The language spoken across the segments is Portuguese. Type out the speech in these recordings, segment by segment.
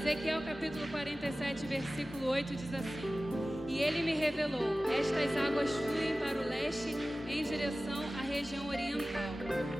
Ezequiel capítulo 47, versículo 8 diz assim: E ele me revelou: Estas águas fluem para o leste em direção à região oriental,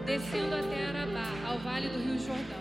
descendo até Arabá, ao vale do Rio Jordão.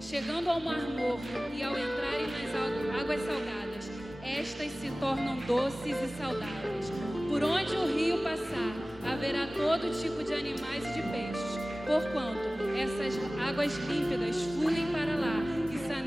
Chegando ao Mar Morto e ao entrarem nas águas salgadas, estas se tornam doces e saudáveis. Por onde o rio passar, haverá todo tipo de animais e de peixes, porquanto essas águas límpidas fluem para lá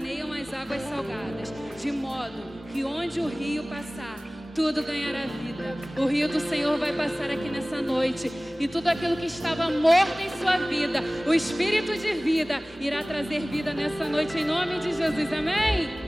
saneiam as águas salgadas, de modo que onde o rio passar, tudo ganhará vida. O rio do Senhor vai passar aqui nessa noite e tudo aquilo que estava morto em sua vida, o espírito de vida irá trazer vida nessa noite em nome de Jesus. Amém.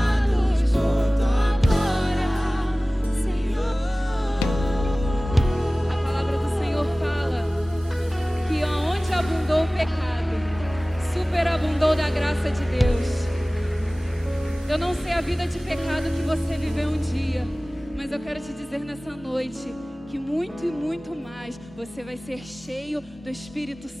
Espírito Santo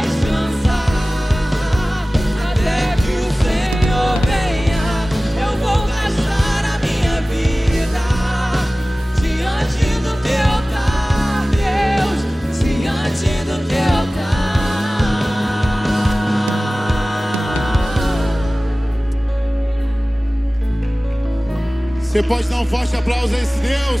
Você pode dar um forte aplauso a esse Deus?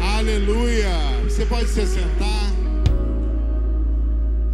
Aleluia! Você pode se sentar.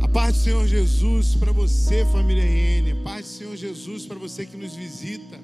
A paz do Senhor Jesus para você, família RN. A paz do Senhor Jesus para você que nos visita.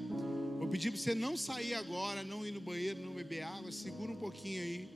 Vou pedir para você não sair agora, não ir no banheiro, não beber água. Segura um pouquinho aí.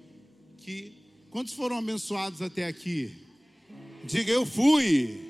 Que quantos foram abençoados até aqui? Diga eu fui.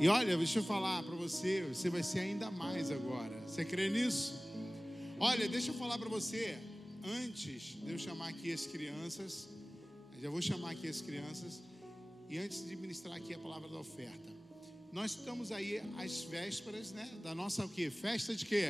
E olha, deixa eu falar para você, você vai ser ainda mais agora. Você crê nisso? Olha, deixa eu falar para você, antes de eu chamar aqui as crianças, já vou chamar aqui as crianças, e antes de ministrar aqui a palavra da oferta. Nós estamos aí às vésperas, né, da nossa o quê? Festa de quê?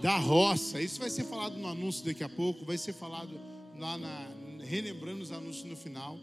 Da roça. Isso vai ser falado no anúncio daqui a pouco, vai ser falado lá na relembrando os anúncios no final.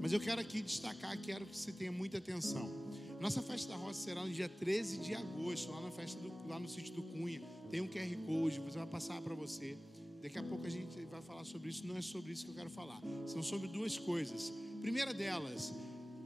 Mas eu quero aqui destacar, quero que você tenha muita atenção. Nossa festa da roça será no dia 13 de agosto, lá na festa do, lá no sítio do Cunha. Tem um QR Code, você vai passar para você. Daqui a pouco a gente vai falar sobre isso. Não é sobre isso que eu quero falar. São sobre duas coisas. Primeira delas,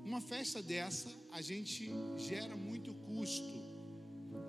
uma festa dessa a gente gera muito custo.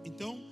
Então,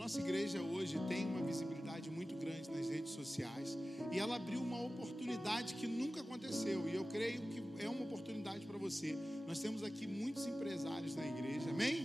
nossa igreja hoje tem uma visibilidade muito grande nas redes sociais e ela abriu uma oportunidade que nunca aconteceu e eu creio que é uma oportunidade para você. Nós temos aqui muitos empresários na igreja, amém?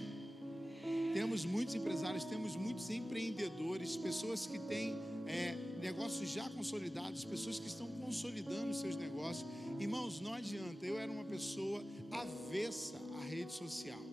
Temos muitos empresários, temos muitos empreendedores, pessoas que têm é, negócios já consolidados, pessoas que estão consolidando seus negócios. Irmãos, não adianta, eu era uma pessoa avessa à rede social.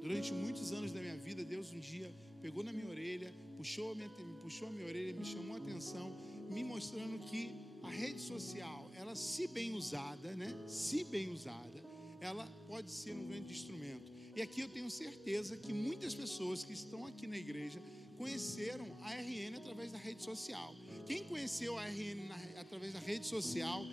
Durante muitos anos da minha vida, Deus um dia pegou na minha orelha, puxou a minha, puxou a minha orelha, me chamou a atenção, me mostrando que a rede social, ela se bem usada, né? Se bem usada, ela pode ser um grande instrumento. E aqui eu tenho certeza que muitas pessoas que estão aqui na igreja conheceram a RN através da rede social. Quem conheceu a RN na, através da rede social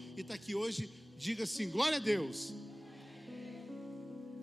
e está aqui hoje, diga assim: glória a Deus.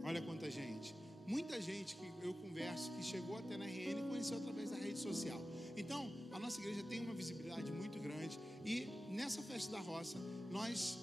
Olha quanta gente. Muita gente que eu converso que chegou até na RN conheceu através da rede social. Então, a nossa igreja tem uma visibilidade muito grande e nessa festa da roça, nós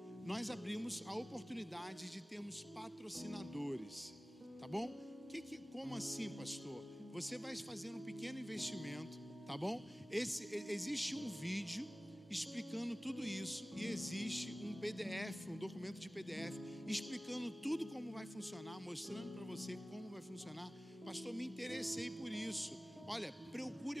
nós abrimos a oportunidade de termos patrocinadores, tá bom? Que, que, como assim, pastor? Você vai fazer um pequeno investimento, tá bom? Esse, existe um vídeo explicando tudo isso e existe um PDF, um documento de PDF explicando tudo como vai funcionar, mostrando para você como vai funcionar. Pastor, me interessei por isso. Olha, procure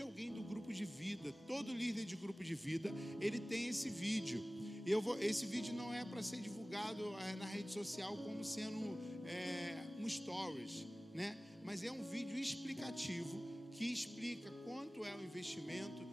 alguém do grupo de vida. Todo líder de grupo de vida, ele tem esse vídeo. Eu vou, esse vídeo não é para ser divulgado é, na rede social como sendo é, um stories, né? Mas é um vídeo explicativo que explica quanto é o investimento,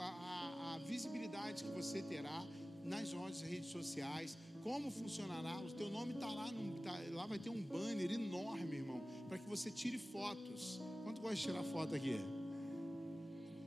a, a, visibilidade que você terá nas nossas redes sociais, como funcionará. O teu nome está lá, tá, lá vai ter um banner enorme, irmão, para que você tire fotos. Quanto gosta de tirar foto aqui?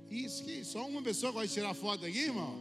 Isso que só uma pessoa gosta de tirar foto aqui, irmão?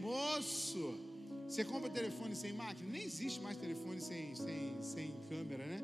Moço, você compra telefone sem máquina? Nem existe mais telefone sem, sem, sem câmera, né?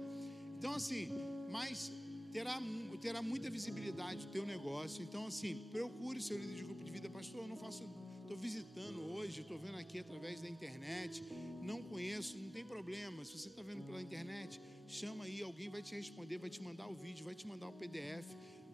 Então, assim, mas terá, terá muita visibilidade o teu negócio. Então, assim, procure seu líder de grupo de vida. Pastor, eu não faço, estou visitando hoje, estou vendo aqui através da internet, não conheço, não tem problema. Se você está vendo pela internet, chama aí, alguém vai te responder, vai te mandar o vídeo, vai te mandar o PDF.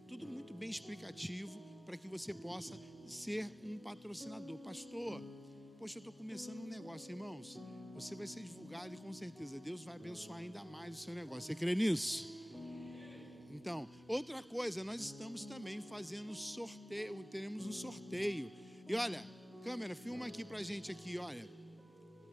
Tudo muito bem explicativo para que você possa ser um patrocinador. Pastor, poxa, eu estou começando um negócio, irmãos. Você vai ser divulgado e com certeza Deus vai abençoar ainda mais o seu negócio. Você crê nisso? Então, outra coisa, nós estamos também fazendo sorteio, teremos um sorteio. E olha, câmera, filma aqui pra gente aqui, olha.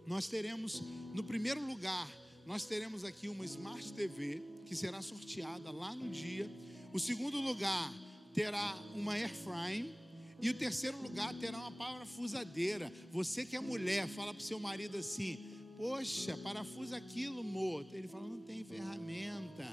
Nós teremos no primeiro lugar, nós teremos aqui uma Smart TV que será sorteada lá no dia. O segundo lugar terá uma Air Frame e o terceiro lugar terá uma parafusadeira. Você que é mulher, fala para o seu marido assim: Poxa, parafusa aquilo, mo. Ele fala: Não tem ferramenta,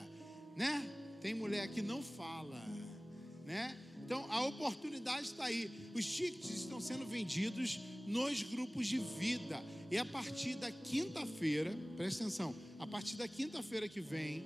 né? Tem mulher que não fala, né? Então a oportunidade está aí. Os tickets estão sendo vendidos nos grupos de vida. E a partir da quinta-feira, presta atenção, a partir da quinta-feira que vem,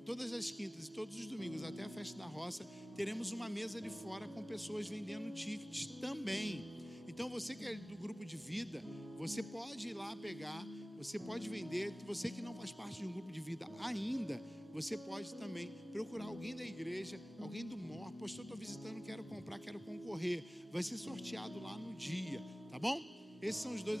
todas as quintas e todos os domingos até a festa da roça, teremos uma mesa de fora com pessoas vendendo tickets também. Então você que é do grupo de vida, você pode ir lá pegar, você pode vender. Você que não faz parte de um grupo de vida ainda, você pode também procurar alguém da igreja, alguém do MOR. Pastor, estou visitando, quero comprar, quero concorrer. Vai ser sorteado lá no dia, tá bom? Esses são os dois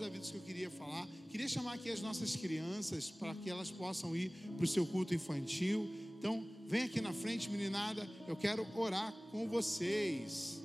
avisos que eu queria falar. Queria chamar aqui as nossas crianças para que elas possam ir para o seu culto infantil. Então, vem aqui na frente, meninada. Eu quero orar com vocês.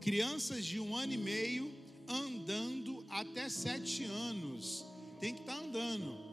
Crianças de um ano e meio andando até sete anos. Tem que estar tá andando,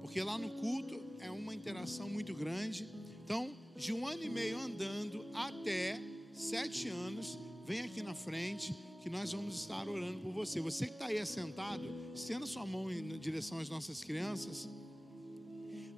porque lá no culto é uma interação muito grande. Então, de um ano e meio andando até sete anos, vem aqui na frente que nós vamos estar orando por você. Você que está aí assentado, estenda sua mão em direção às nossas crianças.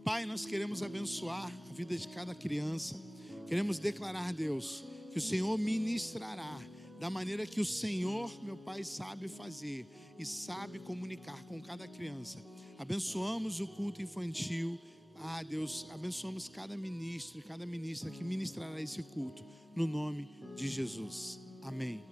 Pai, nós queremos abençoar a vida de cada criança. Queremos declarar, Deus, que o Senhor ministrará da maneira que o Senhor, meu Pai, sabe fazer e sabe comunicar com cada criança. Abençoamos o culto infantil. Ah, Deus, abençoamos cada ministro e cada ministra que ministrará esse culto, no nome de Jesus. Amém.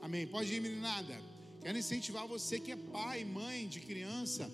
Amém. Pode ir, meninada. Quero incentivar você que é pai, mãe de criança.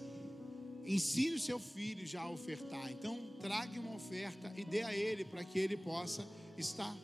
Ensine o seu filho já a ofertar. Então, traga uma oferta e dê a ele para que ele possa estar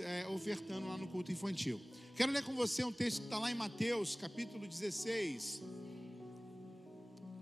é, ofertando lá no culto infantil. Quero ler com você um texto que está lá em Mateus, capítulo 16,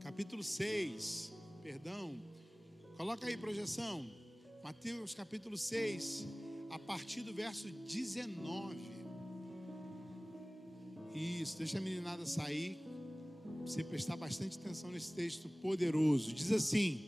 capítulo 6, perdão. Coloca aí projeção. Mateus, capítulo 6, a partir do verso 19. Isso, deixa a meninada sair. Você prestar bastante atenção nesse texto poderoso. Diz assim: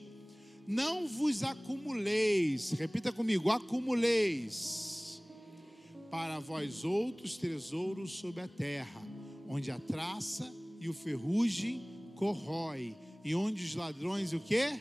Não vos acumuleis, repita comigo, acumuleis para vós outros tesouros sobre a terra, onde a traça e o ferrugem corrói, e onde os ladrões o que?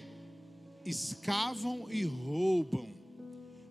Escavam e roubam.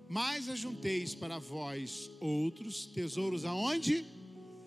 Mas ajunteis para vós outros tesouros aonde?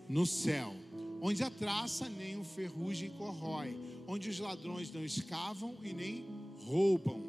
no céu, onde a traça nem o ferrugem corrói, onde os ladrões não escavam e nem roubam.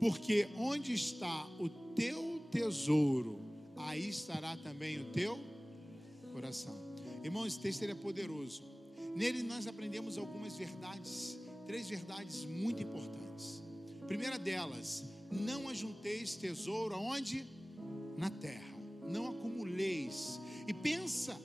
Porque onde está o teu tesouro, aí estará também o teu coração. Irmão, esse texto é poderoso. Nele nós aprendemos algumas verdades, três verdades muito importantes. primeira delas, não ajunteis tesouro aonde? Na terra. Não acumuleis. E pensa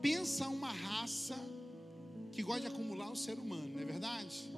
pensa uma raça que gosta de acumular o ser humano, não é verdade?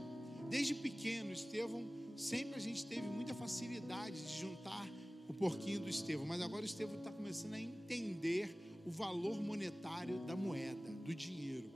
Desde pequeno, Estevão, sempre a gente teve muita facilidade de juntar o porquinho do Estevão, mas agora o Estevão está começando a entender o valor monetário da moeda, do dinheiro.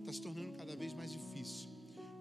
Está se tornando cada vez mais difícil.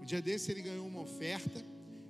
Um dia desse ele ganhou uma oferta,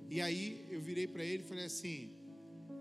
e aí eu virei para ele e falei assim: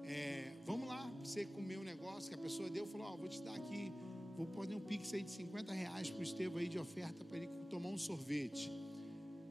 é, Vamos lá, você comer um negócio que a pessoa deu, falou: oh, vou te dar aqui vou pôr um pix aí de 50 reais para o Estevão aí de oferta para ele tomar um sorvete.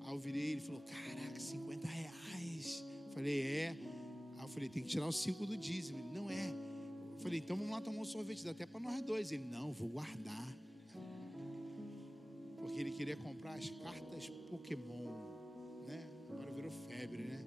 Aí eu virei, ele falou, caraca, 50 reais. Falei, é. Aí eu falei, tem que tirar os 5 do dízimo. Ele, não é. Falei, então vamos lá tomar um sorvete, dá até para nós dois. Ele, não, vou guardar. Porque ele queria comprar as cartas Pokémon, né? Agora virou febre, né?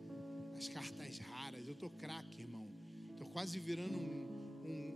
As cartas raras. Eu tô craque, irmão. Tô quase virando um, um,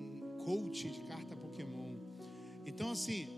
um coach de carta Pokémon. Então, assim,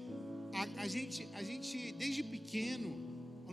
a, a, gente, a gente, desde pequeno,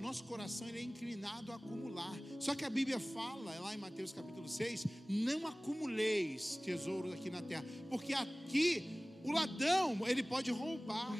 nosso coração ele é inclinado a acumular. Só que a Bíblia fala, lá em Mateus capítulo 6, não acumuleis tesouros aqui na terra, porque aqui o ladrão, ele pode roubar.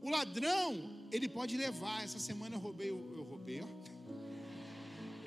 O ladrão, ele pode levar. Essa semana eu roubei, eu roubei, ó.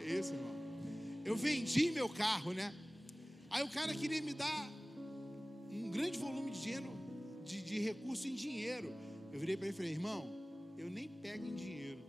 É isso, irmão. Eu vendi meu carro, né? Aí o cara queria me dar um grande volume de dinheiro, de, de recurso em dinheiro. Eu virei para ele e falei, irmão, eu nem pego em dinheiro.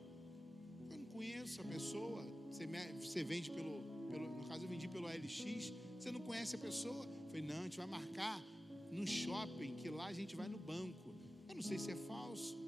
Conheço a pessoa. Você, você vende pelo, pelo. No caso, eu vendi pelo LX. Você não conhece a pessoa? Eu falei, não, a gente vai marcar no shopping, que lá a gente vai no banco. Eu não sei se é falso.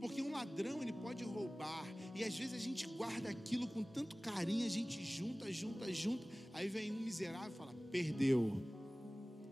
Porque um ladrão ele pode roubar e às vezes a gente guarda aquilo com tanto carinho, a gente junta, junta, junta. Aí vem um miserável e fala: perdeu.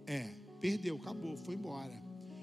É, perdeu, acabou, foi embora.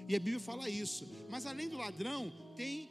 E a Bíblia fala isso. Mas além do ladrão, tem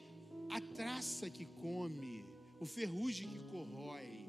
a traça que come, o ferrugem que corrói.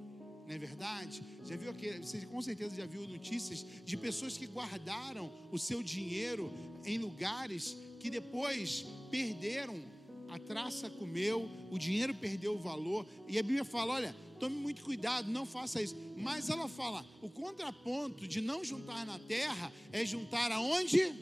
Não é verdade? Já viu aqui, você com certeza já viu notícias de pessoas que guardaram o seu dinheiro em lugares que depois perderam, a traça comeu, o dinheiro perdeu o valor. E a Bíblia fala: olha, tome muito cuidado, não faça isso. Mas ela fala: o contraponto de não juntar na terra é juntar aonde?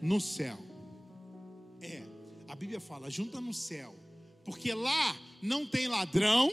No céu. É, a Bíblia fala: junta no céu, porque lá não tem ladrão,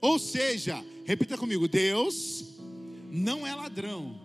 ou seja, repita comigo: Deus não é ladrão.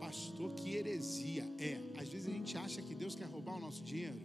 Pastor, que heresia. É, às vezes a gente acha que Deus quer roubar o nosso dinheiro.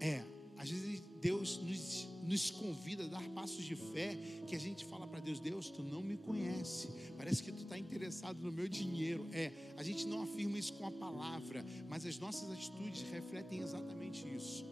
É, às vezes Deus nos, nos convida a dar passos de fé que a gente fala para Deus: Deus, tu não me conhece, parece que tu está interessado no meu dinheiro. É, a gente não afirma isso com a palavra, mas as nossas atitudes refletem exatamente isso,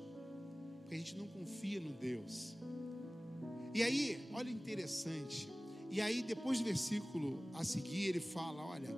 porque a gente não confia no Deus. E aí, olha interessante, e aí depois do versículo a seguir, ele fala: Olha,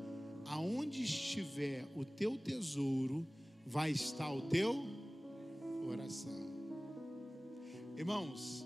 aonde estiver o teu tesouro, vai estar o teu coração. Irmãos,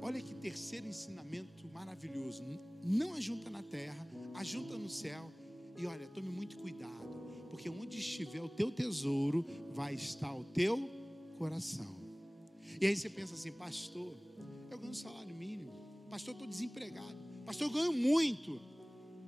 olha que terceiro ensinamento maravilhoso. Não ajunta na terra, ajunta no céu. E olha, tome muito cuidado, porque onde estiver o teu tesouro, vai estar o teu coração. E aí você pensa assim, pastor, eu ganho salário mínimo, pastor, eu estou desempregado, pastor, eu ganho muito,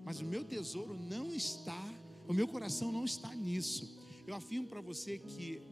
mas o meu tesouro não está, o meu coração não está nisso. Eu afirmo para você que,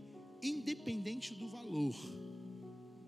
independente do valor,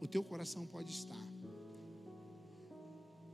o teu coração pode estar.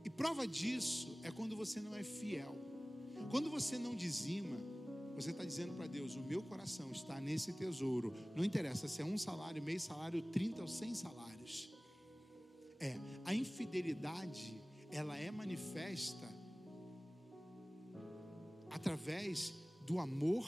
E prova disso é quando você não é fiel. Quando você não dizima, você está dizendo para Deus: o meu coração está nesse tesouro. Não interessa se é um salário, meio salário, 30 ou 100 salários. É, a infidelidade, ela é manifesta através do amor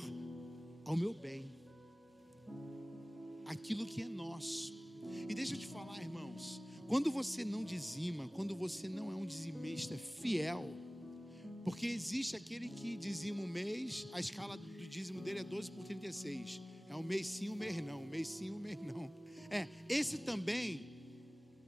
ao meu bem, aquilo que é nosso. E deixa eu te falar, irmãos, quando você não dizima, quando você não é um dizimista fiel, porque existe aquele que dizima um mês, a escala do dízimo dele é 12 por 36. É um mês sim, um mês não, um mês sim, um mês não. É, esse também,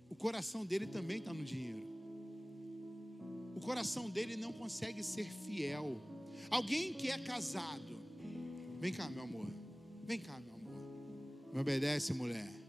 o coração dele também está no dinheiro. O coração dele não consegue ser fiel. Alguém que é casado, vem cá, meu amor, vem cá, meu amor, me obedece, mulher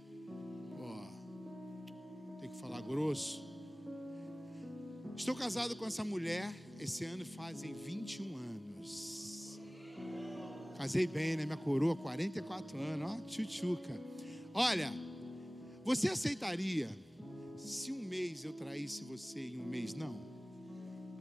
que falar grosso. Estou casado com essa mulher, esse ano fazem 21 anos. Casei bem, né? Minha coroa, 44 anos, ó, tchutchuca. Olha, você aceitaria se um mês eu traísse você e um mês não?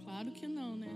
Claro que não, né?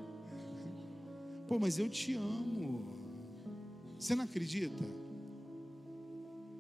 Pô, mas eu te amo. Você não acredita?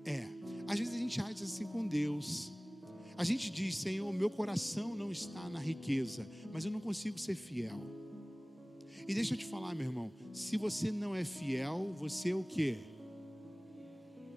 É. Às vezes a gente age assim com Deus. A gente diz, Senhor, meu coração não está na riqueza, mas eu não consigo ser fiel. E deixa eu te falar, meu irmão, se você não é fiel, você é o que?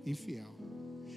Infiel.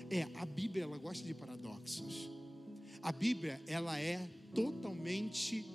É, a Bíblia ela gosta de paradoxos. A Bíblia ela é totalmente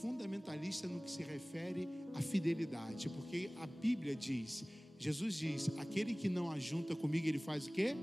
fundamentalista no que se refere à fidelidade, porque a Bíblia diz, Jesus diz, aquele que não ajunta comigo, ele faz o quê?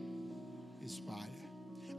Espalha.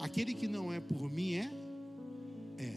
Aquele que não é por mim é? É.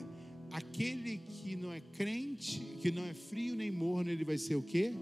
Aquele que não é crente, que não é frio nem morno, ele vai ser o quê?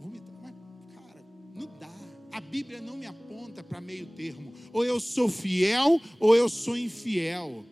Vomitar. Mas, cara, não dá. A Bíblia não me aponta para meio termo. Ou eu sou fiel, ou eu sou infiel.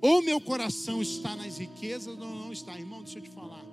Ou meu coração está nas riquezas, ou não está. Irmão, deixa eu te falar.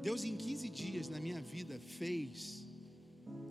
Deus, em 15 dias na minha vida, fez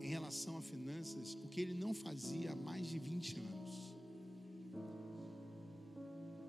em relação a finanças o que ele não fazia há mais de 20 anos.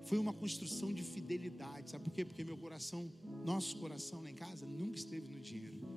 Foi uma construção de fidelidade. Sabe por quê? Porque meu coração, nosso coração lá em casa, nunca esteve no dinheiro.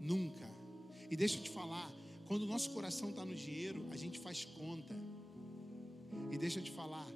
Nunca. E deixa eu te falar, quando o nosso coração está no dinheiro, a gente faz conta. E deixa eu te falar,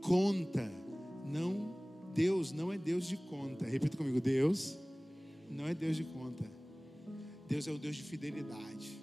conta, não, Deus não é Deus de conta. Repita comigo, Deus não é Deus de conta. Deus é o Deus de fidelidade.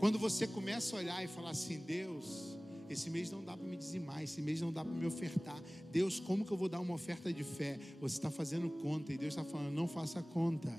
Quando você começa a olhar e falar assim, Deus, esse mês não dá para me dizimar, esse mês não dá para me ofertar. Deus, como que eu vou dar uma oferta de fé? Você está fazendo conta e Deus está falando, não faça conta.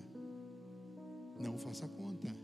Não faça conta.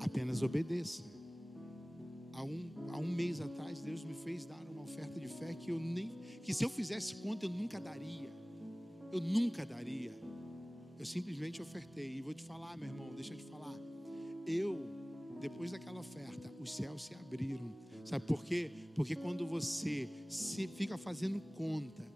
Apenas obedeça. Há um, há um mês atrás, Deus me fez dar uma oferta de fé que eu nem, que se eu fizesse conta, eu nunca daria. Eu nunca daria. Eu simplesmente ofertei. E vou te falar, meu irmão, deixa eu te falar. Eu, depois daquela oferta, os céus se abriram. Sabe por quê? Porque quando você se fica fazendo conta,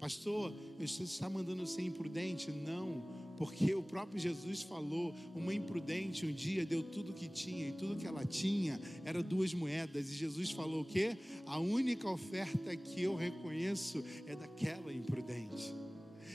pastor, eu está mandando ser imprudente? Não porque o próprio Jesus falou: uma imprudente um dia deu tudo que tinha, e tudo que ela tinha era duas moedas. E Jesus falou o quê? A única oferta que eu reconheço é daquela imprudente.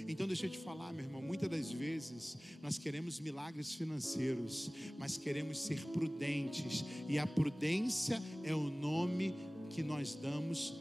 Então deixa eu te falar, meu irmão, muitas das vezes nós queremos milagres financeiros, mas queremos ser prudentes, e a prudência é o nome que nós damos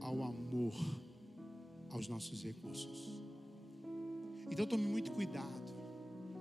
ao amor aos nossos recursos. Então tome muito cuidado.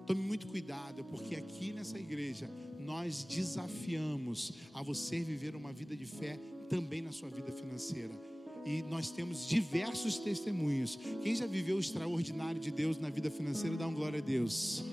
Tome muito cuidado, porque aqui nessa igreja nós desafiamos a você viver uma vida de fé também na sua vida financeira. E nós temos diversos testemunhos. Quem já viveu o extraordinário de Deus na vida financeira, dá um glória a Deus.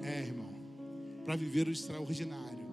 É, irmão. Para viver o extraordinário,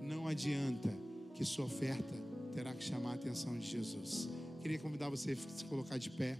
não adianta que sua oferta terá que chamar a atenção de Jesus. Queria convidar você a se colocar de pé.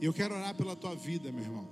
Eu quero orar pela tua vida, meu irmão.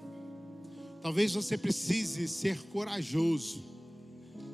Talvez você precise ser corajoso.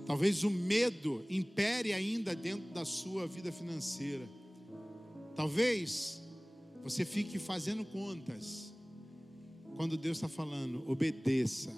Talvez o medo impere ainda dentro da sua vida financeira. Talvez você fique fazendo contas. Quando Deus está falando, obedeça.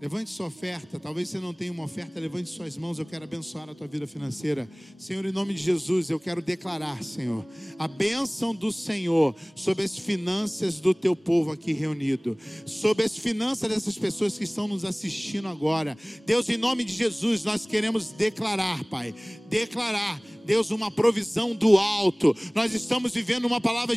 Levante sua oferta. Talvez você não tenha uma oferta, levante suas mãos. Eu quero abençoar a tua vida financeira. Senhor, em nome de Jesus, eu quero declarar, Senhor, a bênção do Senhor sobre as finanças do teu povo aqui reunido, sobre as finanças dessas pessoas que estão nos assistindo agora. Deus, em nome de Jesus, nós queremos declarar, Pai, declarar Deus, uma provisão do alto. Nós estamos vivendo uma palavra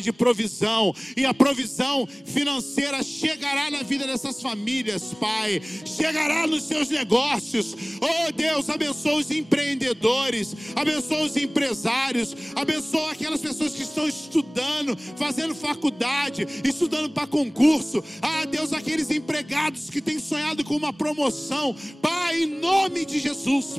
de provisão, e a provisão financeira chegará na vida dessas famílias, Pai, chegará nos seus negócios. Oh Deus, abençoa os empreendedores, abençoa os empresários, abençoa aquelas pessoas que estão estudando, fazendo faculdade, estudando para concurso. Ah, Deus, aqueles empregados que têm sonhado com uma promoção, Pai, em nome de Jesus,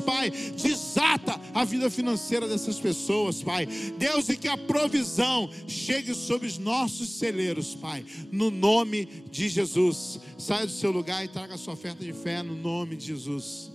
Pai, desata a vida financeira dessas essas pessoas, Pai. Deus, e que a provisão chegue sobre os nossos celeiros, Pai, no nome de Jesus. Saia do seu lugar e traga a sua oferta de fé no nome de Jesus.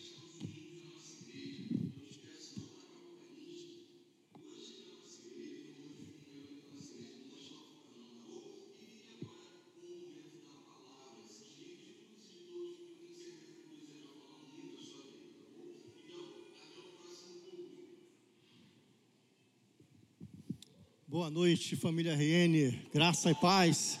Boa noite, família RN, graça e paz.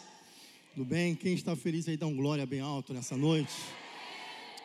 Tudo bem? Quem está feliz aí dá um glória bem alto nessa noite.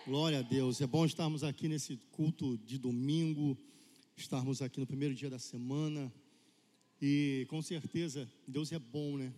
Glória a Deus. É bom estarmos aqui nesse culto de domingo, estarmos aqui no primeiro dia da semana. E com certeza Deus é bom, né?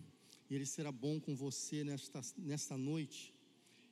E Ele será bom com você nesta, nesta noite.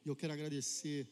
E eu quero agradecer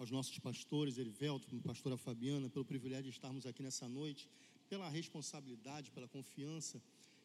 aos nossos pastores, Erivelto, pastora Fabiana, pelo privilégio de estarmos aqui nessa noite, pela responsabilidade, pela confiança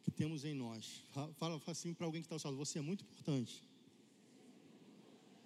que temos em nós. Fala, fala assim para alguém que está ao seu lado, você é muito importante.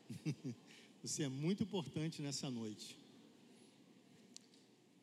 você é muito importante nessa noite.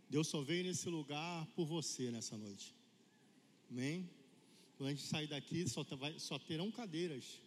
Deus só veio nesse lugar por você nessa noite. Amém? Quando a gente sair daqui, só, vai, só terão cadeiras.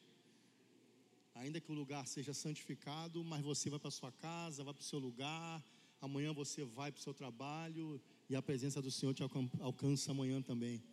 Ainda que o lugar seja santificado, mas você vai para sua casa, vai para o seu lugar. Amanhã você vai para o seu trabalho e a presença do Senhor te alcança amanhã também.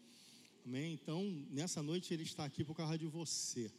Amém? Então, nessa noite Ele está aqui por causa de você.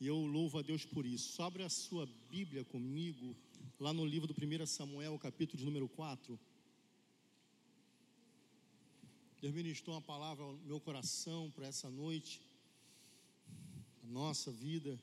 E eu louvo a Deus por isso. Abre a sua Bíblia comigo, lá no livro do 1 Samuel, capítulo de número 4. Deus ministrou uma palavra no meu coração para essa noite, a nossa vida.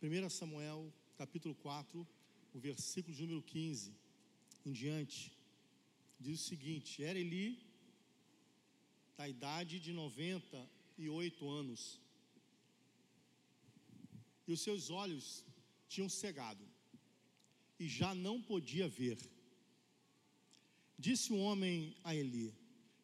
Primeira Samuel, capítulo 4, o versículo de número 15 em diante, diz o seguinte: Era Eli da idade de 98 anos, e os seus olhos tinham cegado, e já não podia ver. Disse o homem a Eli: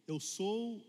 Eu sou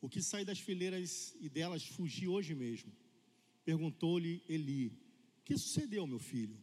o que sai das fileiras e delas fugi hoje mesmo. Perguntou-lhe Eli: Que sucedeu, meu filho?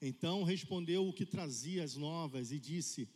Então respondeu o que trazia as novas e disse: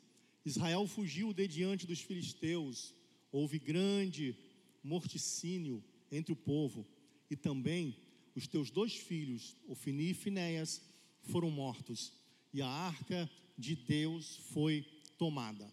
Israel fugiu de diante dos filisteus, houve grande morticínio entre o povo, e também os teus dois filhos, Ofini e Finéias, foram mortos, e a arca de Deus foi tomada.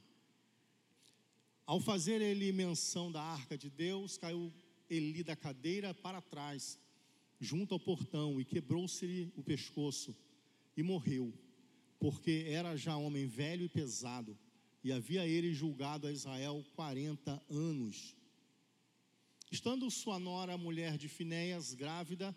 Ao fazer ele menção da arca de Deus, caiu Eli da cadeira para trás, junto ao portão, e quebrou-se-lhe o pescoço e morreu, porque era já homem velho e pesado, e havia ele julgado a Israel quarenta anos. Estando sua nora, mulher de Finéias, grávida,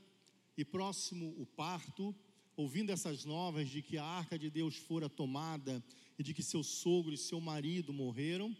e próximo o parto, ouvindo essas novas de que a arca de Deus fora tomada e de que seu sogro e seu marido morreram,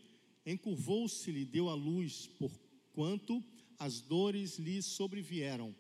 encurvou-se-lhe, deu à luz, porquanto as dores lhe sobrevieram.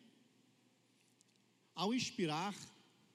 Ao expirar,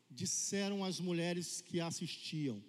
disseram as mulheres que assistiam: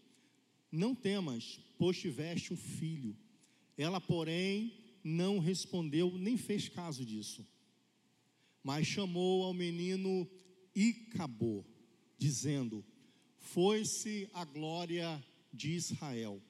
Não temas, pois tiveste um filho. Ela, porém, não respondeu nem fez caso disso. Mas chamou ao menino Icabô, dizendo: Foi-se a glória de Israel.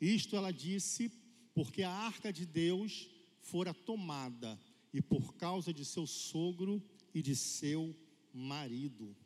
Isto ela disse, porque a arca de Deus fora tomada, e por causa de seu sogro e de seu marido.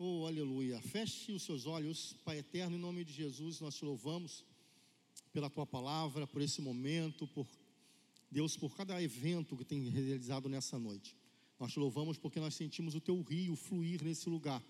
Oh, aleluia. Feche os seus olhos, Pai eterno, em nome de Jesus, nós te louvamos pela tua palavra, por esse momento, por Deus, por cada evento que tem realizado nessa noite. Nós te louvamos porque nós sentimos o teu rio fluir nesse lugar.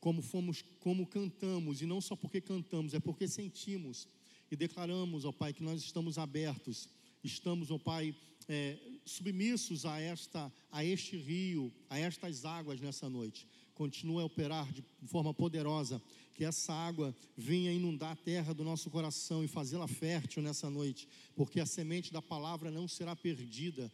Como fomos, como cantamos, e não só porque cantamos, é porque sentimos e declaramos, ó Pai, que nós estamos abertos, estamos, ó Pai, é, submissos a esta, a este rio, a estas águas nessa noite continue a operar de forma poderosa, que essa água venha inundar a terra do nosso coração e fazê-la fértil nessa noite, porque a semente da palavra não será perdida,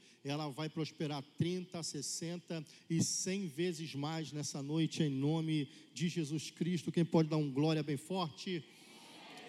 ela vai prosperar 30, 60 e 100 vezes mais nessa noite, em nome de Jesus Cristo. Quem pode dar um glória bem forte?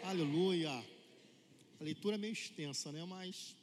Aleluia. A leitura é meio extensa, né? Mas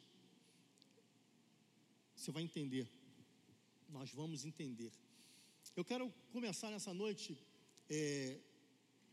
você vai entender. Nós vamos entender. Eu quero começar nessa noite é,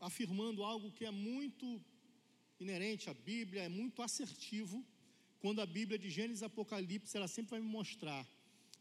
afirmando algo que é muito inerente à Bíblia, é muito assertivo. Quando a Bíblia de Gênesis e Apocalipse, ela sempre vai me mostrar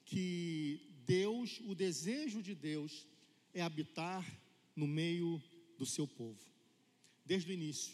que Deus, o desejo de Deus é habitar no meio do seu povo, desde o início.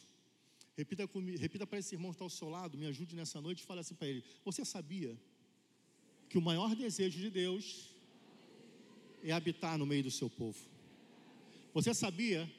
Repita, comigo, repita para esse irmão que está ao seu lado, me ajude nessa noite e fale assim para ele: Você sabia que o maior desejo de Deus é habitar no meio do seu povo. Você sabia?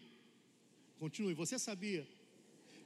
Continue. Você sabia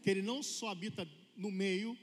que ele não só habita no meio,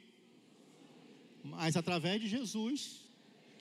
mas através de Jesus,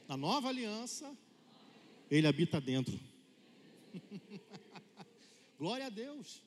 na nova aliança, ele habita dentro. Glória a Deus.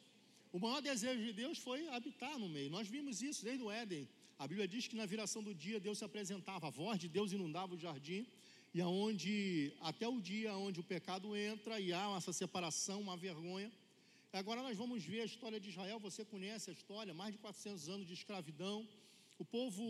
O maior desejo de Deus foi habitar no meio. Nós vimos isso desde o Éden. A Bíblia diz que na viração do dia Deus se apresentava, a voz de Deus inundava o jardim, e aonde até o dia onde o pecado entra e há essa separação, uma vergonha. Agora nós vamos ver a história de Israel. Você conhece a história? Mais de 400 anos de escravidão. O povo,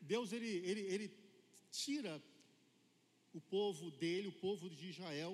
Deus ele, ele, ele tira o povo dele, o povo de Israel,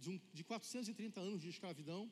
de, um, de 430 anos de escravidão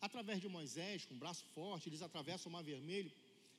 Através de Moisés, com um braço forte, eles atravessam o Mar Vermelho,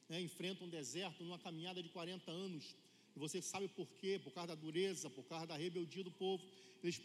né, enfrentam um deserto numa caminhada de 40 anos. E você sabe por quê? Por causa da dureza, por causa da rebeldia do povo. Eles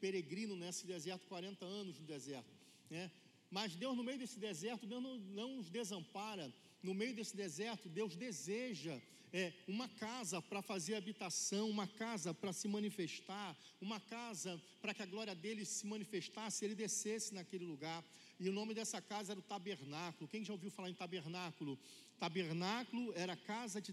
peregrinam nesse deserto 40 anos no deserto. Né? Mas Deus, no meio desse deserto, Deus não, não os desampara. No meio desse deserto, Deus deseja é, uma casa para fazer habitação, uma casa para se manifestar, uma casa para que a glória dele se manifestasse, ele descesse naquele lugar. E o nome dessa casa era o tabernáculo. Quem já ouviu falar em tabernáculo? Tabernáculo era a casa de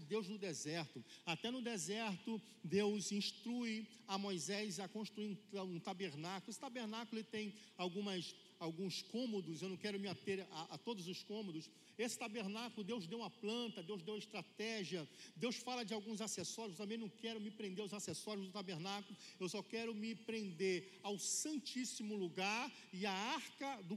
Deus no deserto. Até no deserto, Deus instrui a Moisés a construir um tabernáculo. Esse tabernáculo tem algumas, alguns cômodos, eu não quero me ater a, a todos os cômodos, esse tabernáculo, Deus deu uma planta, Deus deu uma estratégia, Deus fala de alguns acessórios, também não quero me prender aos acessórios do tabernáculo, eu só quero me prender ao Santíssimo Lugar e à arca do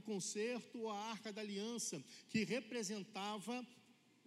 concerto, a arca da aliança, que representava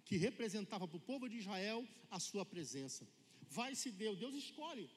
que representava para o povo de Israel a sua presença. Vai-se Deus, Deus escolhe.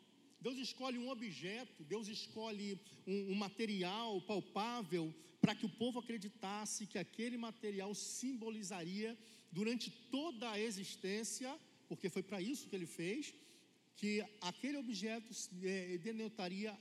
Deus escolhe um objeto, Deus escolhe um, um material palpável para que o povo acreditasse que aquele material simbolizaria durante toda a existência, porque foi para isso que ele fez, que aquele objeto é, denotaria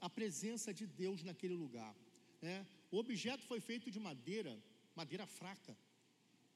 a presença de Deus naquele lugar. É. O objeto foi feito de madeira, madeira fraca,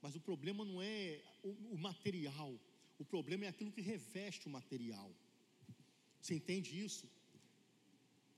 mas o problema não é o material, o problema é aquilo que reveste o material. Você entende isso?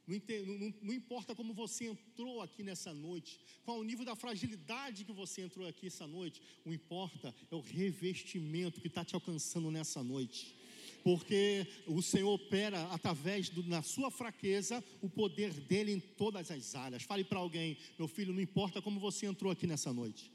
Não, não, não, importa como você entrou aqui nessa noite, qual o nível da fragilidade que você entrou aqui essa noite, o importa é o revestimento que está te alcançando nessa noite. Porque o Senhor opera através do, na sua fraqueza o poder dele em todas as áreas. Fale para alguém, meu filho, não importa como você entrou aqui nessa noite,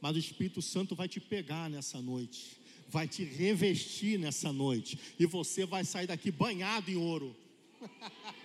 mas o Espírito Santo vai te pegar nessa noite, vai te revestir nessa noite, e você vai sair daqui banhado em ouro.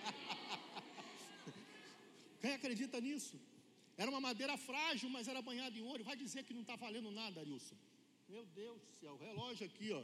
Quem acredita nisso? Era uma madeira frágil, mas era banhada em ouro. Vai dizer que não está valendo nada, Arilson. Meu Deus do céu, relógio aqui, ó.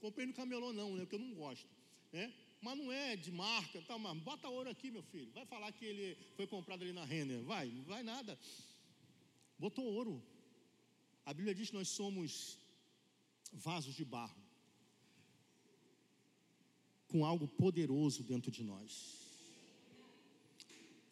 Comprei no camelô não, né? Porque eu não gosto, né? Mas não é de marca, tá, mas bota ouro aqui, meu filho. Vai falar que ele foi comprado ali na Renner. Vai, não vai nada. Botou ouro. A Bíblia diz que nós somos vasos de barro com algo poderoso dentro de nós.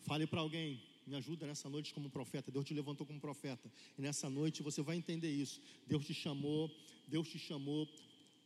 Fale para alguém, me ajuda nessa noite como profeta. Deus te levantou como profeta. E nessa noite você vai entender isso. Deus te chamou, Deus te chamou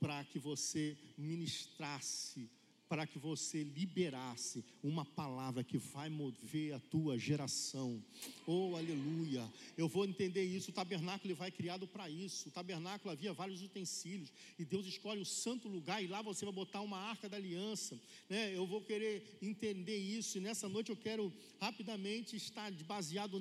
para que você ministrasse para que você liberasse uma palavra que vai mover a tua geração. Oh, aleluia! Eu vou entender isso. O tabernáculo vai criado para isso. O tabernáculo havia vários utensílios e Deus escolhe o santo lugar e lá você vai botar uma arca da aliança. Né? Eu vou querer entender isso e nessa noite eu quero rapidamente estar baseado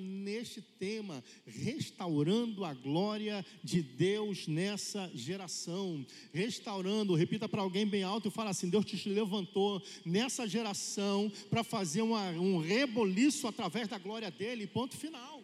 neste tema, restaurando a glória de Deus nessa geração. Restaurando, repita para alguém bem alto e fala assim: Deus te levantou levantou nessa geração para fazer uma, um reboliço através da glória dele. Ponto final.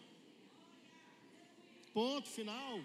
Ponto final.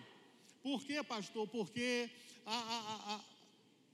Por quê, pastor? Porque a, a, a,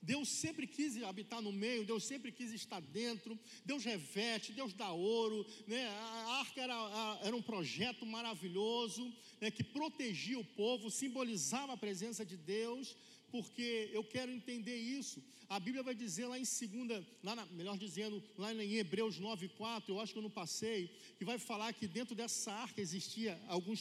Deus sempre quis habitar no meio, Deus sempre quis estar dentro, Deus reveste, Deus dá ouro, né? a arca era, era um projeto maravilhoso, né? que protegia o povo, simbolizava a presença de Deus, porque eu quero entender isso. A Bíblia vai dizer lá em segunda, lá na, melhor dizendo, lá em Hebreus 9:4, eu acho que eu não passei, que vai falar que dentro dessa arca existia alguns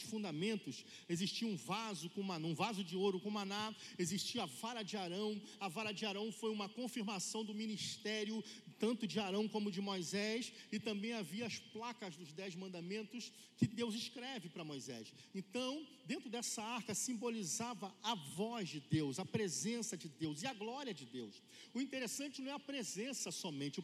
fundamentos, existia um vaso com maná, um vaso de ouro com maná, existia a vara de Arão. A vara de Arão foi uma confirmação do ministério tanto de Arão como de Moisés, e também havia as placas dos dez mandamentos que Deus escreve para Moisés. Então, dentro dessa arca simbolizava a voz de Deus, a presença de Deus e a glória de Deus. O interessante não é a presença somente, o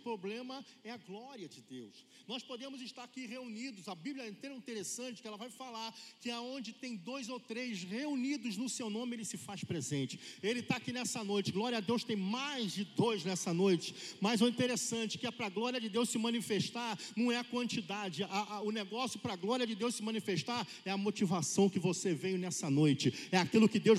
problema é a glória de Deus. Nós podemos estar aqui reunidos, a Bíblia é inteira interessante que ela vai falar que aonde tem dois ou três reunidos no seu nome, ele se faz presente. Ele está aqui nessa noite, glória a Deus, tem mais de dois nessa noite, mas o interessante é que é para a glória de Deus se manifestar, não é a quantidade, a, a, o negócio para a glória de Deus se manifestar é a motivação que você veio nessa noite, é aquilo que Deus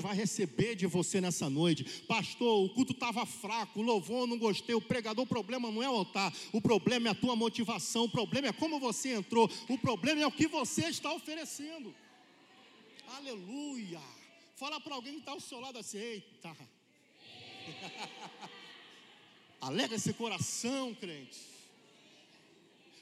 vai receber de você nessa noite. Pastor, o culto estava fraco, o louvor não gostei, o pregador, o problema não é o altar, o problema é a tua motivação, o problema é como você entrou, o problema é o que você está oferecendo. Aleluia. Fala para alguém que está ao seu lado assim, eita. Alega esse coração, crente.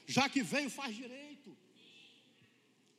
Já que veio, faz direito.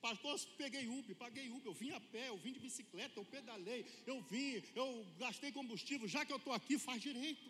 Pastor, peguei Uber, paguei Uber, eu vim a pé, eu vim de bicicleta, eu pedalei, eu vim, eu gastei combustível, já que eu estou aqui, faz direito.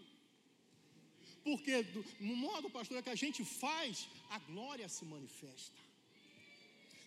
Porque do, no modo, pastor, é que a gente faz, a glória se manifesta.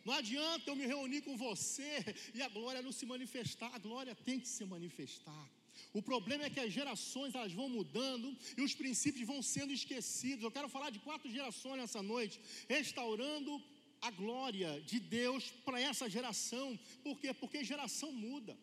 Não adianta eu me reunir com você e a glória não se manifestar, a glória tem que se manifestar. O problema é que as gerações elas vão mudando e os princípios vão sendo esquecidos. Eu quero falar de quatro gerações nessa noite, restaurando a glória de Deus para essa geração. Por quê? Porque geração muda.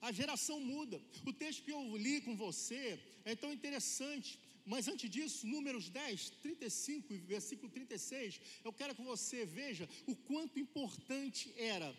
A geração muda. O texto que eu li com você é tão interessante. Mas antes disso, Números 10, 35 e versículo 36, eu quero que você veja o quanto importante era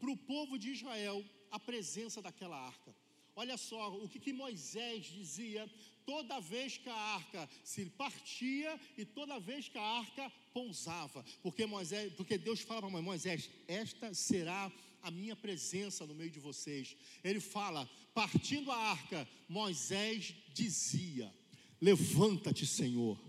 para o povo de Israel a presença daquela arca. Olha só o que, que Moisés dizia toda vez que a arca se partia e toda vez que a arca pousava, porque Moisés, porque Deus fala para Moisés, esta será a minha presença no meio de vocês. Ele fala, partindo a arca, Moisés dizia: Levanta-te, Senhor,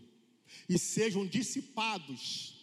e sejam dissipados,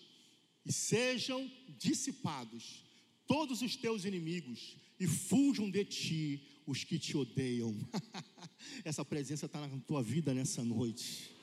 e sejam dissipados todos os teus inimigos, e fujam de ti os que te odeiam. Essa presença está na tua vida nessa noite.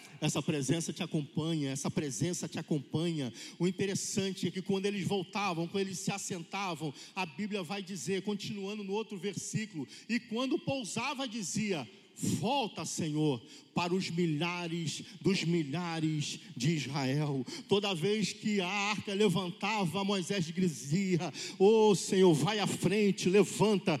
Essa presença te acompanha, essa presença te acompanha. O interessante é que quando eles voltavam, quando eles se assentavam, a Bíblia vai dizer, continuando no outro versículo, e quando pousava, dizia: Volta, Senhor, para os milhares dos milhares de Israel. Toda vez que a arca levantava, Moisés dizia: Ô oh, Senhor, vai à frente, levanta,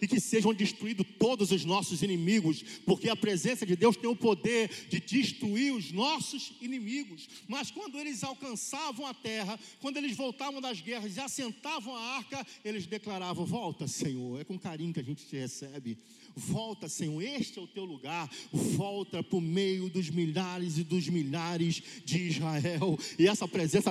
e que sejam destruídos todos os nossos inimigos, porque a presença de Deus tem o poder de destruir os nossos inimigos. Mas quando eles alcançavam a terra, quando eles voltavam das guerras e assentavam a arca, eles declaravam: Volta, Senhor. É com carinho que a gente te recebe. Volta, Senhor, este é o teu lugar. Volta para o meio dos milhares e dos milhares de Israel. E essa presença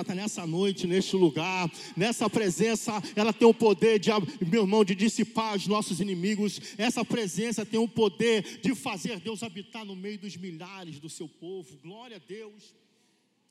está nessa noite, neste lugar. Nessa presença, ela tem o poder de, meu irmão, de dissipar os nossos inimigos. Essa presença tem o poder de fazer Deus habitar no meio dos milhares do seu povo. Glória a Deus.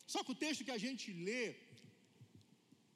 Só que o texto que a gente lê,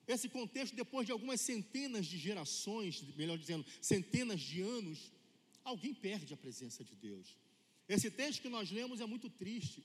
esse contexto, depois de algumas centenas de gerações, melhor dizendo, centenas de anos, alguém perde a presença de Deus. Esse texto que nós lemos é muito triste,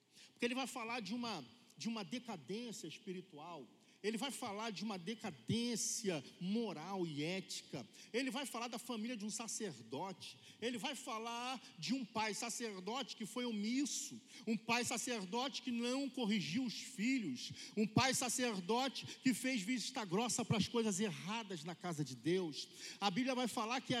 porque ele vai falar de uma, de uma decadência espiritual, ele vai falar de uma decadência moral e ética, ele vai falar da família de um sacerdote, ele vai falar de um pai sacerdote que foi omisso, um pai sacerdote que não corrigiu os filhos, um pai sacerdote que fez vista grossa para as coisas erradas na casa de Deus. A Bíblia vai falar que a,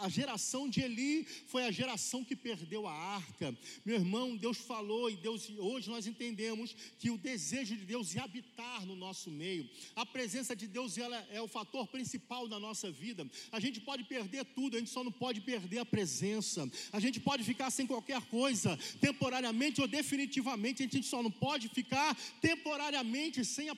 a geração de Eli foi a geração que perdeu a arca. Meu irmão, Deus falou e Deus hoje nós entendemos que o desejo de Deus é habitar no nosso meio meio. A presença de Deus ela é o fator principal da nossa vida. A gente pode perder tudo, a gente só não pode perder a presença. A gente pode ficar sem qualquer coisa, temporariamente ou definitivamente. A gente só não pode ficar temporariamente sem a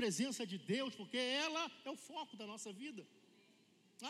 presença de Deus, porque ela é o foco da nossa vida.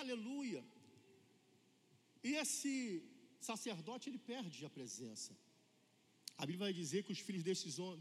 Aleluia. E esse sacerdote ele perde a presença. A Bíblia vai dizer que os filhos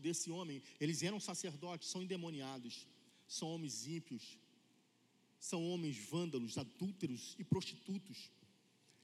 desse homem, eles eram sacerdotes, são endemoniados, são homens ímpios, são homens vândalos, adúlteros e prostitutos.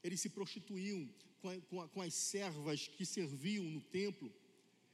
Eles se prostituíam com, a, com, a, com as servas que serviam no templo.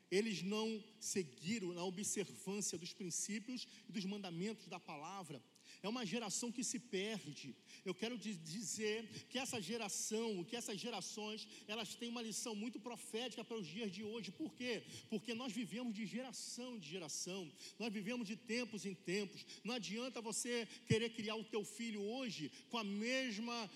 Eles não seguiram a observância dos princípios e dos mandamentos da palavra. É uma geração que se perde. Eu quero dizer que essa geração, que essas gerações, elas têm uma lição muito profética para os dias de hoje. Por quê? Porque nós vivemos de geração de geração. Nós vivemos de tempos em tempos. Não adianta você querer criar o teu filho hoje com a mesma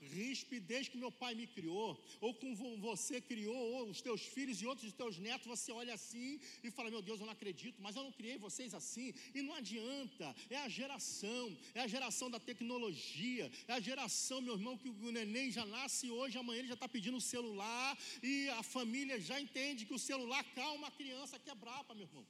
rispidez que meu pai me criou, ou com você criou ou os teus filhos e outros teus netos, você olha assim e fala: "Meu Deus, eu não acredito, mas eu não criei vocês assim". E não adianta. É a geração, é a geração da tecnologia, é a geração, meu irmão, que o neném já nasce hoje, amanhã ele já está pedindo o celular, e a família já entende que o celular calma a criança que é brapa, meu irmão.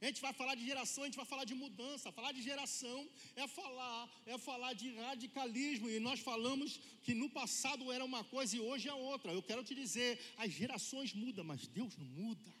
A gente vai falar de geração, a gente vai falar de mudança. Falar de geração é falar, é falar de radicalismo. E nós falamos que no passado era uma coisa e hoje é outra. Eu quero te dizer, as gerações mudam, mas Deus não muda.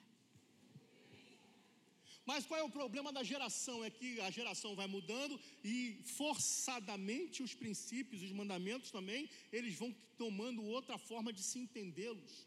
Mas qual é o problema da geração? É que a geração vai mudando e forçadamente os princípios, os mandamentos também, eles vão tomando outra forma de se entendê-los.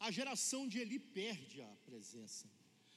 A geração de Eli perde a presença.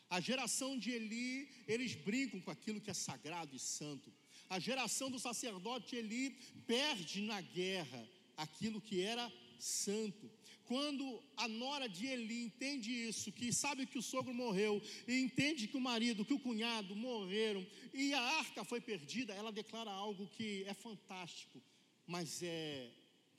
A geração de Eli, eles brincam com aquilo que é sagrado e santo. A geração do sacerdote Eli perde na guerra aquilo que era santo. Quando a nora de Eli entende isso, que sabe que o sogro morreu, e entende que o marido, que o cunhado morreram, e a arca foi perdida, ela declara algo que é fantástico, mas é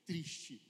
triste.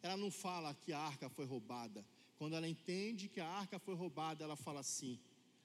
Ela não fala que a arca foi roubada. Quando ela entende que a arca foi roubada, ela fala assim: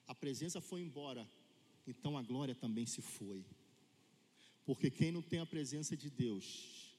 a presença foi embora, então a glória também se foi. Porque quem não tem a presença de Deus,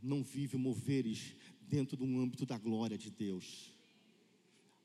não vive moveres dentro de um âmbito da glória de Deus.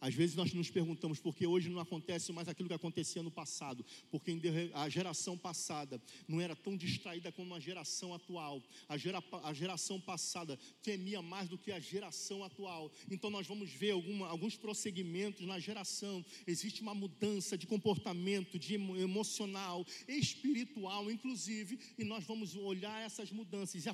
Às vezes nós nos perguntamos por que hoje não acontece mais aquilo que acontecia no passado, porque a geração passada não era tão distraída como a geração atual. A, gera, a geração passada temia mais do que a geração atual. Então nós vamos ver alguma, alguns prosseguimentos na geração. Existe uma mudança de comportamento, de emocional, espiritual, inclusive, e nós vamos olhar essas mudanças. E a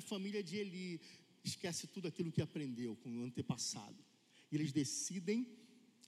família de Eli esquece tudo aquilo que aprendeu com o antepassado. E eles decidem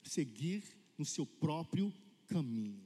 seguir no seu próprio caminho.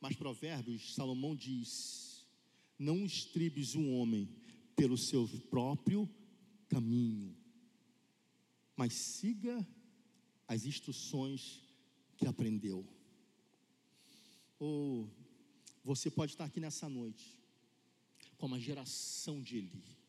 Mas Provérbios, Salomão diz: Não estribes um homem pelo seu próprio caminho, mas siga as instruções que aprendeu. Ou você pode estar aqui nessa noite, como a geração de Eli,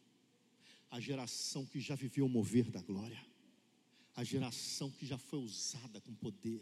a geração que já viveu o mover da glória. A geração que já foi usada com poder,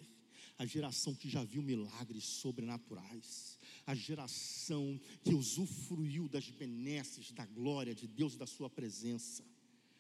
a geração que já viu milagres sobrenaturais, a geração que usufruiu das benesses, da glória de Deus e da Sua presença.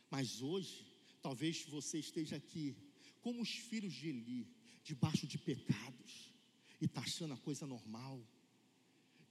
Mas hoje, talvez você esteja aqui, como os filhos de Eli, debaixo de pecados, e está achando a coisa normal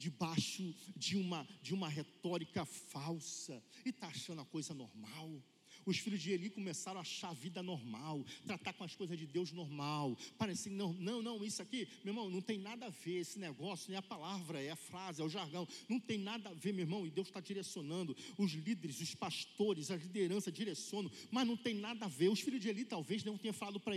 debaixo de uma, de uma retórica falsa e está achando a coisa normal. Os filhos de Eli começaram a achar a vida normal, tratar com as coisas de Deus normal. Parece não, não, não, isso aqui, meu irmão, não tem nada a ver esse negócio, nem a palavra, é a frase, é o jargão. Não tem nada a ver, meu irmão, e Deus está direcionando. Os líderes, os pastores, a liderança direcionam, mas não tem nada a ver. Os filhos de Eli talvez não tenham falado para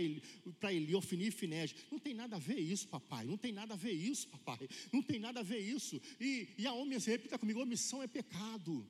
ele, para Eli, Ofni e Finés. Não tem nada a ver isso, papai. Não tem nada a ver isso, papai. Não tem nada a ver isso. E, e a omissão, repita comigo, omissão é pecado.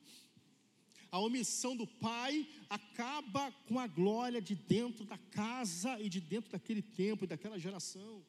A omissão do pai acaba com a glória de dentro da casa e de dentro daquele tempo e daquela geração.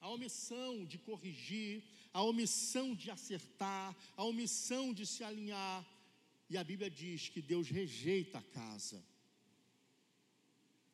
A omissão de corrigir, a omissão de acertar, a omissão de se alinhar. E a Bíblia diz que Deus rejeita a casa.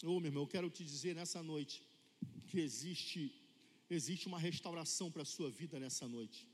Ô oh, meu irmão, eu quero te dizer nessa noite que existe existe uma restauração para a sua vida nessa noite.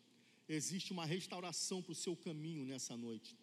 Existe uma restauração para o seu caminho nessa noite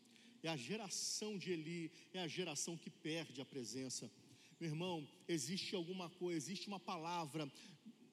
é a geração de Eli, é a geração que perde a presença. Meu irmão, existe alguma coisa, existe uma palavra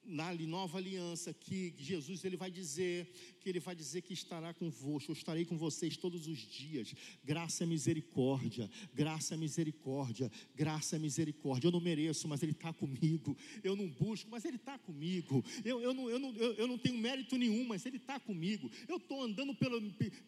na nova aliança que Jesus ele vai dizer que ele vai dizer que estará convosco, eu estarei com vocês todos os dias. Graça e misericórdia, graça e misericórdia, graça e misericórdia. Eu não mereço, mas ele está comigo. Eu não busco, mas ele está comigo. Eu, eu, não, eu, não, eu, eu não tenho mérito nenhum, mas ele está comigo. Eu estou andando pelo,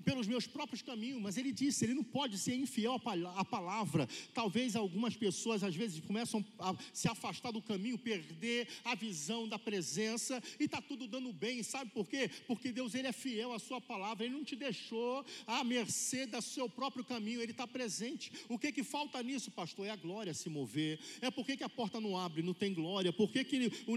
pelos meus próprios caminhos, mas ele disse, ele não pode ser infiel à palavra. Talvez algumas pessoas às vezes começam a se afastar do caminho, perder a visão da presença e está tudo dando bem. Sabe por quê? Porque Deus ele é fiel à sua palavra, ele não te deixou à mercê do seu próprio caminho, ele está presente. O que que falta nisso, pastor? É a glória se mover. É por que, que a porta não abre? Não tem glória. Por que, que o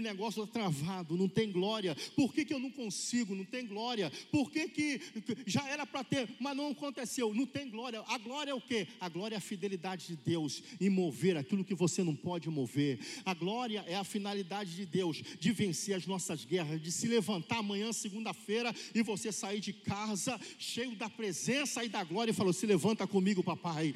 negócio está travado? Não tem glória. Por que, que eu não consigo? Não tem glória. Por que, que já era para ter, mas não aconteceu? Não tem glória. A glória é o que? A glória é a fidelidade de Deus em mover aquilo que você não pode mover. A glória é a finalidade de Deus de vencer as nossas guerras, de se levantar amanhã, segunda-feira, e você sair de casa cheio da presença e da glória e falou: Se levanta comigo, papai,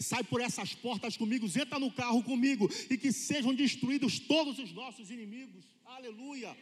sai por essas portas comigo, entra no carro comigo e que sejam destruídos todos os nossos inimigos. Aleluia.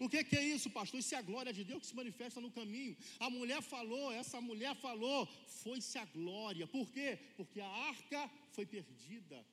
O que, que, é isso, pastor? Isso é a glória de Deus que se manifesta no caminho. A mulher falou, essa mulher falou, foi-se a glória. Por quê? Porque a arca foi perdida.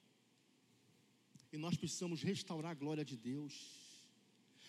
E nós precisamos restaurar a glória de Deus.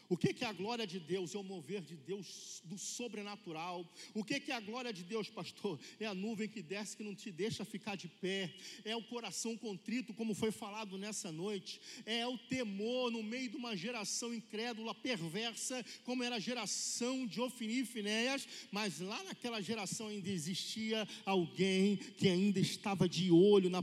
O que, é a glória de Deus? É o mover de Deus do sobrenatural. O que, é a glória de Deus, pastor? É a nuvem que desce que não te deixa ficar de pé. É o coração contrito, como foi falado nessa noite. É o temor no meio de uma geração incrédula, perversa, como era a geração de Ofini e Finéias. Mas lá naquela geração ainda existia alguém que ainda estava de olho na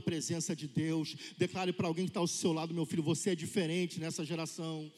presença de Deus. Declare para alguém que está ao seu lado, meu filho, você é diferente nessa geração.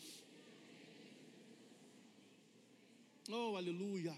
Oh, aleluia.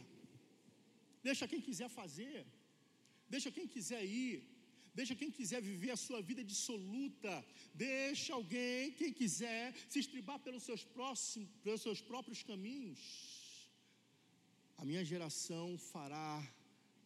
Deixa quem quiser fazer. Deixa quem quiser ir. Deixa quem quiser viver a sua vida dissoluta. Deixa alguém, quem quiser, se estribar pelos seus, próximos, pelos seus próprios caminhos. A minha geração fará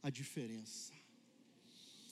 a diferença.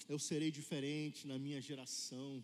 Eu serei diferente na minha geração.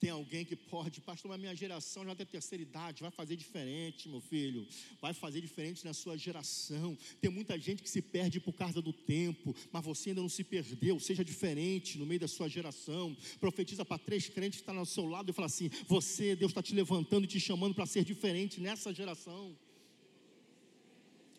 Tem alguém que pode, pastor, mas minha geração já tem terceira idade, vai fazer diferente, meu filho, vai fazer diferente na sua geração. Tem muita gente que se perde por causa do tempo, mas você ainda não se perdeu, seja diferente no meio da sua geração. Profetiza para três crentes que estão tá ao seu lado e fala assim: Você, Deus está te levantando e te chamando para ser diferente nessa geração.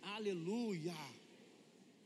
Aleluia.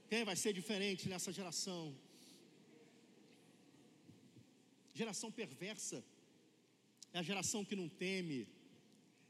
Quem vai ser diferente nessa geração? Geração perversa é a geração que não teme,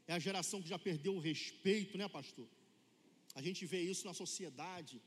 é a geração que já perdeu o respeito, né, pastor? A gente vê isso na sociedade.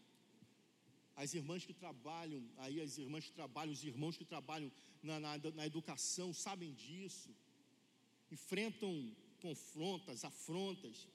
As irmãs que trabalham, aí as irmãs que trabalham, os irmãos que trabalham na, na, na educação sabem disso, enfrentam confrontas, afrontas.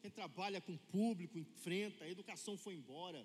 Quem trabalha com público enfrenta, a educação foi embora.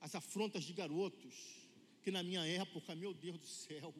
As afrontas de garotos, que na minha época, meu Deus do céu,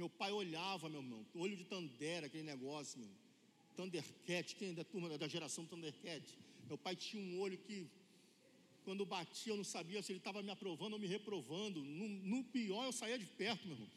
meu pai olhava, meu irmão, olho de Tandera, aquele negócio, meu. Thundercat, quem é da turma da geração Thundercat? Meu pai tinha um olho que, quando batia, eu não sabia se ele estava me aprovando ou me reprovando. No, no, pior, eu saía de perto, meu irmão.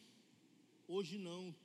Hoje não.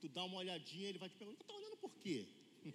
Tu dá uma olhadinha, ele vai te perguntar: está olhando por quê?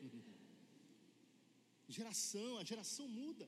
geração, a geração muda.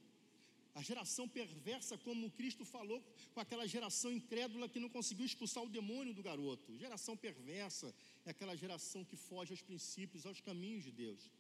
A geração perversa, como Cristo falou com aquela geração incrédula que não conseguiu expulsar o demônio do garoto. Geração perversa é aquela geração que foge aos princípios, aos caminhos de Deus.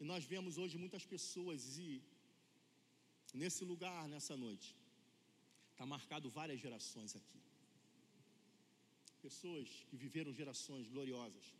E nós vemos hoje muitas pessoas e nesse lugar, nessa noite, está marcado várias gerações aqui. Pessoas que viveram gerações gloriosas,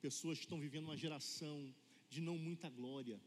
pessoas que estão vivendo uma geração de não muita glória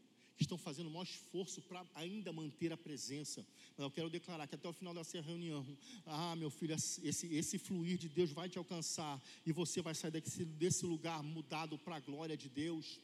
estão fazendo o maior esforço para ainda manter a presença. Mas eu quero declarar que até o final dessa reunião, ah, meu filho, esse, esse fluir de Deus vai te alcançar e você vai sair desse, desse lugar mudado para a glória de Deus.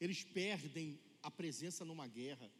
Eles perdem a presença numa guerra.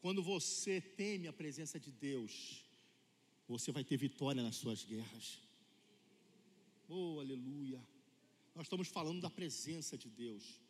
Quando você teme a presença de Deus, você vai ter vitória nas suas guerras. Oh, aleluia. Nós estamos falando da presença de Deus.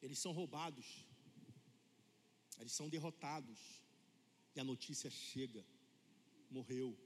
Eles são roubados, eles são derrotados, e a notícia chega: morreu,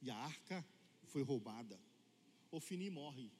e a arca foi roubada. Ofini morre.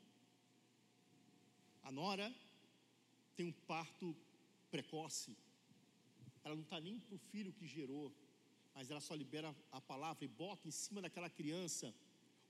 A nora tem um parto precoce. Ela não está nem para o filho que gerou, mas ela só libera a palavra e bota em cima daquela criança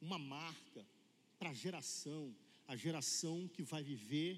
uma marca para a geração, a geração que vai viver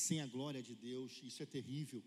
sem a glória de Deus. Isso é terrível.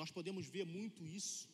Nós podemos ver muito isso.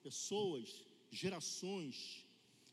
Pessoas, gerações,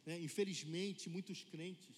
né? infelizmente, muitos crentes,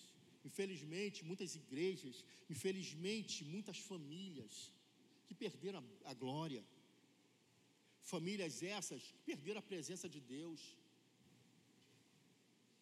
infelizmente, muitas igrejas, infelizmente, muitas famílias que perderam a, a glória. Famílias essas que perderam a presença de Deus,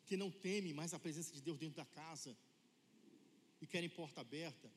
que não temem mais a presença de Deus dentro da casa e querem porta aberta,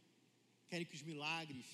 querem que os milagres,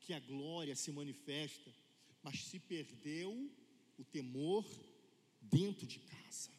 que a glória se manifesta, mas se perdeu o temor dentro de casa.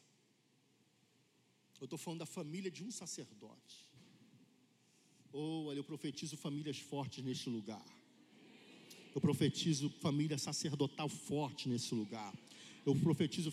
Eu estou falando da família de um sacerdote. Oh, olha, eu profetizo famílias fortes neste lugar. Eu profetizo família sacerdotal forte nesse lugar. Eu profetizo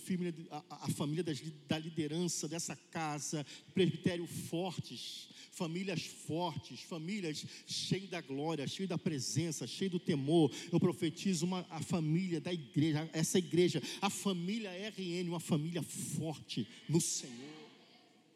a, a família da liderança dessa casa, presbitério fortes, famílias fortes, famílias cheias da glória, cheias da presença, cheias do temor. Eu profetizo uma, a família da igreja, essa igreja, a família RN, uma família forte no Senhor.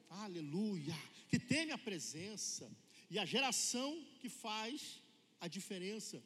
Aleluia! Que teme a presença e a geração que faz a diferença.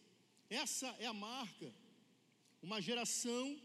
Essa é a marca. Uma geração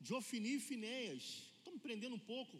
de Ofini e Finéias. Estou me prendendo um pouco,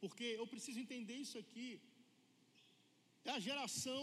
porque eu preciso entender isso aqui. É a geração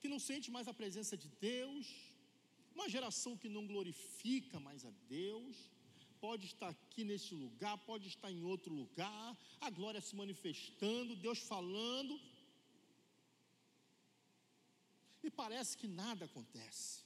que não sente mais a presença de Deus, uma geração que não glorifica mais a Deus, pode estar aqui nesse lugar, pode estar em outro lugar, a glória se manifestando, Deus falando, e parece que nada acontece.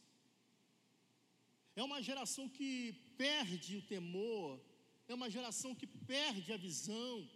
É uma geração que perde o temor, é uma geração que perde a visão,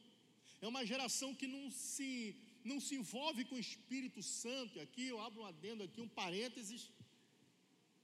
é uma geração que não se, não se envolve com o Espírito Santo. Aqui eu abro um adendo aqui, um parênteses,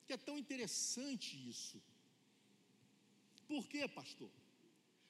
que é tão interessante isso. Por quê, pastor?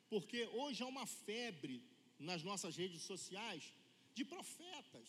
Porque hoje há uma febre nas nossas redes sociais de profetas.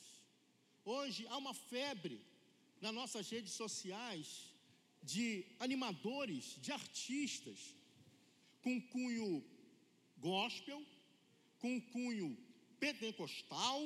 Hoje há uma febre nas nossas redes sociais de animadores, de artistas, com cunho gospel, com cunho pentecostal,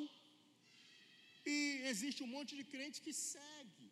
e existe um monte de crente que segue.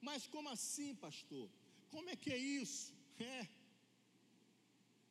Mas como assim, pastor? Como é que é isso? É.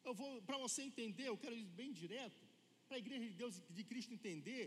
Eu vou, para você entender, eu quero ir bem direto, para a igreja de Deus de Cristo entender.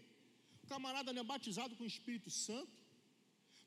O camarada não é batizado com o Espírito Santo,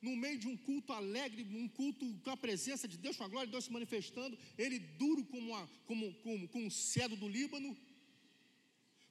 no meio de um culto alegre, um culto com a presença de Deus, com a glória de Deus se manifestando, ele duro como, uma, como, como, como um cedro do Líbano.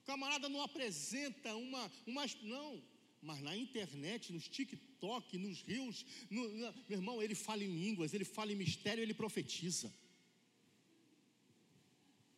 O camarada não apresenta uma, uma. Não, mas na internet, nos TikTok, nos rios, no, meu irmão, ele fala em línguas, ele fala em mistério, ele profetiza.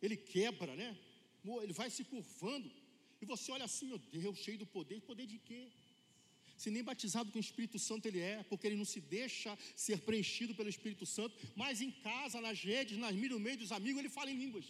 Ele quebra, né? Ele vai se curvando. E você olha assim, meu Deus, cheio do poder. Poder de quê? Se nem batizado com o Espírito Santo ele é, porque ele não se deixa ser preenchido pelo Espírito Santo, mas em casa, nas redes, nas no meio dos amigos, ele fala em línguas.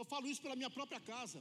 Eu falo isso pela minha própria casa.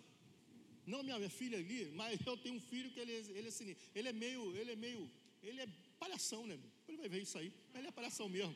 Não minha, minha filha ali, mas eu tenho um filho que ele, ele, assim, ele é meio, ele é meio, ele é palhação, né? Ele vai ver isso aí, ele é palhação mesmo.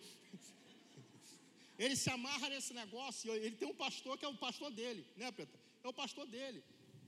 Ele se amarra nesse negócio, ele tem um pastor que é o pastor dele, né, Preta? É o pastor dele.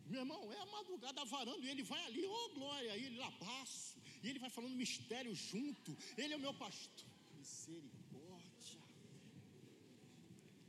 Meu irmão, é a madrugada varando e ele vai ali, ô oh, glória, aí ele labaço, e ele vai falando mistério junto. Ele é o meu pastor. Misericórdia.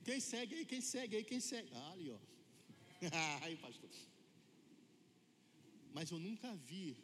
Quem segue aí, quem segue aí, quem segue? Ah, ali, ó. aí, pastor. Mas eu nunca vi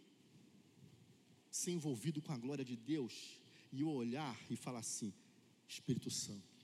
ser envolvido com a glória de Deus e eu olhar e falar assim: Espírito Santo.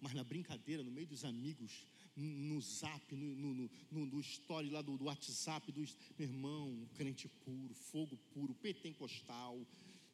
Mas na brincadeira, no meio dos amigos, no zap, no, no, no, no story lá do, do WhatsApp, do, meu irmão, crente puro, fogo puro, pentecostal,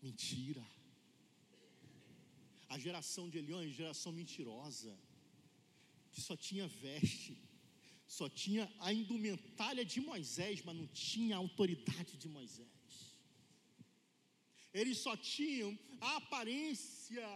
mentira. A geração de Elião é geração mentirosa, que só tinha veste, só tinha a indumentária de Moisés, mas não tinha a autoridade de Moisés. Eles só tinham a aparência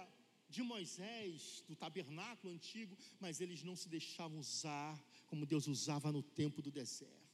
de Moisés, do tabernáculo antigo, mas eles não se deixavam usar como Deus usava no tempo do deserto.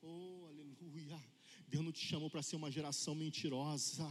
Oh, aleluia! Deus não te chamou para ser uma geração mentirosa.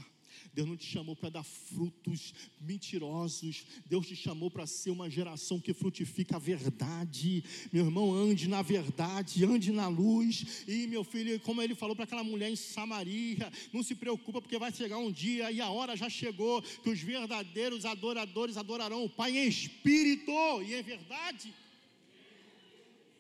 Deus não te chamou para dar frutos mentirosos. Deus te chamou para ser uma geração que frutifica a verdade. Meu irmão, ande na verdade, ande na luz. E meu filho, como ele falou para aquela mulher em Samaria, não se preocupa, porque vai chegar um dia e a hora já chegou que os verdadeiros adoradores adorarão o Pai em espírito e em verdade.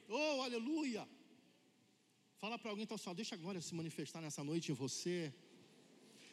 Oh, aleluia! Fala para alguém, então, só deixa a glória se manifestar nessa noite em você.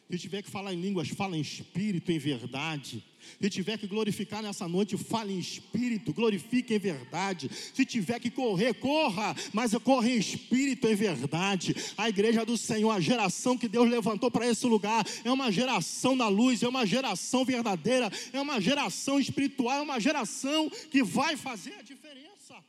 Se tiver que falar em línguas, fala em espírito, em verdade. Se tiver que glorificar nessa noite, fale em espírito, glorifique em verdade. Se tiver que correr, corra, mas corra em espírito, em verdade. A igreja do Senhor, a geração que Deus levantou para esse lugar, é uma geração da luz, é uma geração verdadeira, é uma geração espiritual, é uma geração que vai fazer a diferença.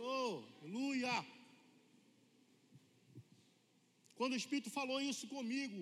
Oh, aleluia! Quando o Espírito falou isso comigo,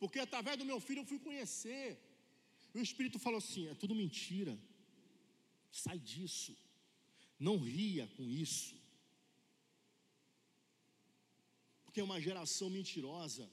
porque através do meu filho eu fui conhecer. E o Espírito falou assim: é tudo mentira. Sai disso. Não ria com isso. Porque é uma geração mentirosa.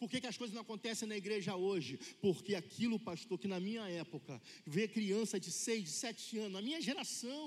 Por que, que, as coisas não acontecem na igreja hoje? Porque aquilo, pastor, que na minha época, vê criança de 6, de 7 anos, na minha geração,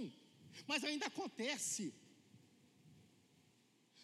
mas ainda acontece.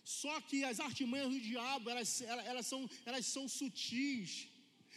Só que as artimanhas do diabo, elas, elas, são, elas são sutis.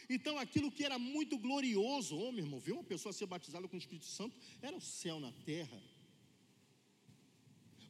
Então, aquilo que era muito glorioso, oh, meu irmão, ver uma pessoa ser batizada com o Espírito Santo, era o céu na terra.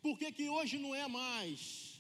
Por que, que hoje não é mais?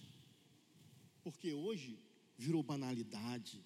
Porque hoje virou banalidade.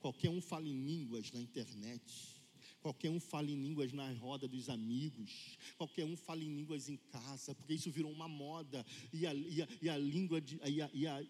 Qualquer um fala em línguas na internet. Qualquer um fala em línguas na roda dos amigos. Qualquer um fala em línguas em casa, porque isso virou uma moda. E a, e a, e a língua de, e, a, e, a,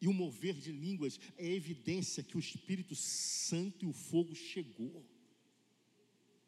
e o mover de línguas é evidência que o Espírito Santo e o fogo chegou.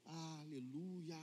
Aleluia.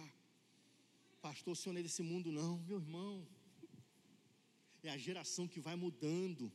Pastor, o senhor não é desse mundo, não, meu irmão. É a geração que vai mudando.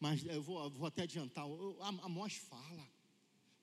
Mas eu vou, vou até adiantar. Amós fala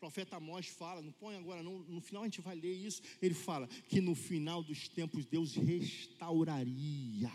profeta Amós fala, não põe agora, não, no final a gente vai ler isso. Ele fala que no final dos tempos Deus restauraria.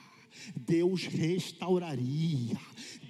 Deus restauraria,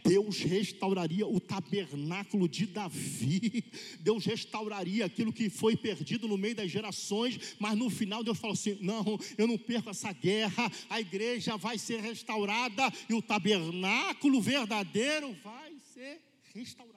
Deus restauraria o tabernáculo de Davi, Deus restauraria aquilo que foi perdido no meio das gerações, mas no final Deus falou assim: não, eu não perco essa guerra, a igreja vai ser restaurada e o tabernáculo verdadeiro vai ser restaurado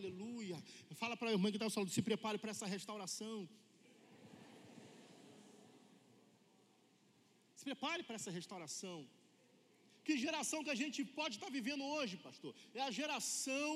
aleluia. Fala para a irmã que está falando, se prepare para essa restauração. Se prepare para essa restauração. Que geração que a gente pode estar vivendo hoje, pastor? É a geração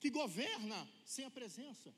que governa sem a presença.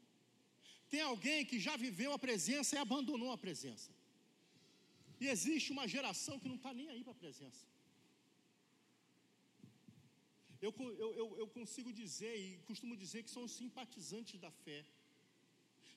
Tem alguém que já viveu a presença e abandonou a presença. E existe uma geração que não está nem aí para a presença. Eu, eu, eu, consigo dizer e costumo dizer que são simpatizantes da fé.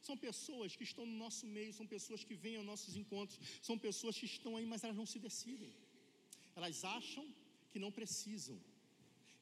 São pessoas que estão no nosso meio, são pessoas que vêm aos nossos encontros, são pessoas que estão aí, mas elas não se decidem. Elas acham que não precisam.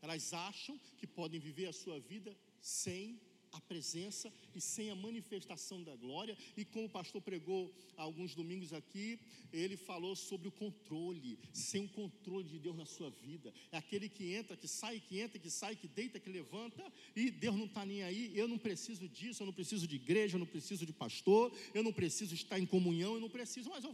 Elas acham que podem viver a sua vida sem a presença e sem a manifestação da glória. E como o pastor pregou alguns domingos aqui, ele falou sobre o controle, sem o controle de Deus na sua vida. É aquele que entra, que sai, que entra, que sai, que deita, que levanta, e Deus não está nem aí. Eu não preciso disso, eu não preciso de igreja, eu não preciso de pastor, eu não preciso estar em comunhão, eu não preciso, mas eu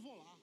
vou lá.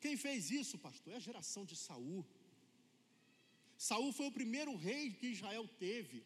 Quem fez isso, pastor? É a geração de Saul. Saul foi o primeiro rei que Israel teve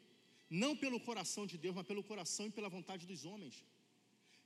não pelo coração de Deus, mas pelo coração e pela vontade dos homens.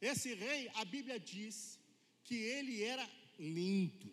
Esse rei, a Bíblia diz que ele era lindo,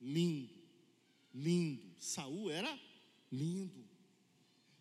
lindo, lindo. Saul era lindo.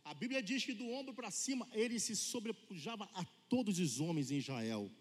A Bíblia diz que do ombro para cima ele se sobrepujava a todos os homens em Israel.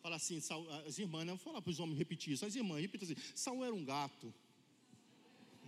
Fala assim, Saul, as irmãs, não vou falar para os homens repetir isso, as irmãs repetem assim: Saul era um gato.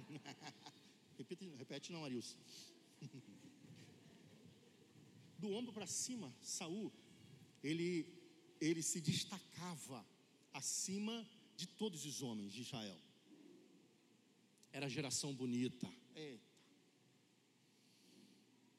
repete, repete não, Arilson. do ombro para cima, Saul, ele, ele se destacava acima de todos os homens de Israel. Era geração bonita. Eita.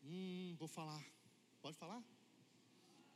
Hum, vou falar. Pode falar?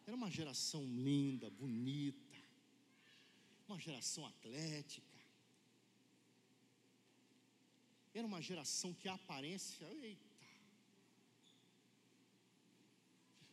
Era uma geração linda, bonita. Uma geração atlética. Era uma geração que a aparência, eita.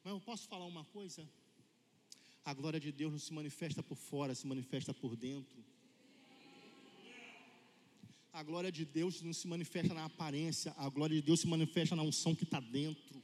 Mas eu posso falar uma coisa? A glória de Deus não se manifesta por fora, se manifesta por dentro. A glória de Deus não se manifesta na aparência, a glória de Deus se manifesta na unção que está dentro.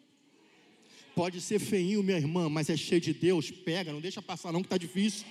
Pode ser feinho, minha irmã, mas é cheio de Deus. Pega, não deixa passar, não, que está difícil.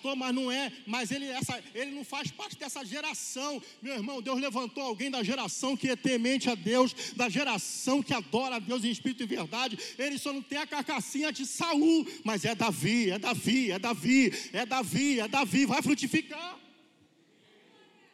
Pastor, mas não é, mas ele, essa, ele não faz parte dessa geração. Meu irmão, Deus levantou alguém da geração que é temente a Deus, da geração que adora a Deus em espírito e verdade. Ele só não tem a carcassinha de Saul, mas é Davi, é Davi, é Davi, é Davi, é Davi, vai frutificar.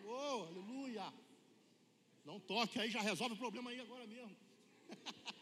Oh, aleluia. Não toque aí, já resolve o problema aí agora mesmo.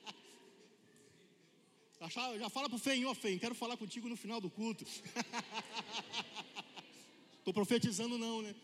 Já fala para o Feinho, ó Feinho, quero falar contigo no final do culto. Estou profetizando não, né?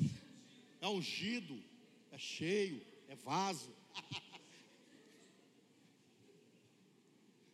É ungido, é cheio, é vaso.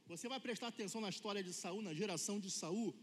Você vai prestar atenção na história de Saul, na geração de Saul.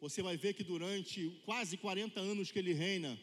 Você vai ver que durante quase 40 anos que ele reina,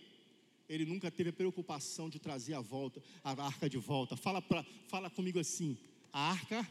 ele nunca teve a preocupação de trazer a volta, a arca de volta. Fala, pra, fala comigo assim: a arca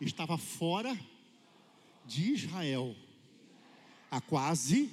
estava fora de Israel há quase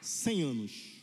100 anos.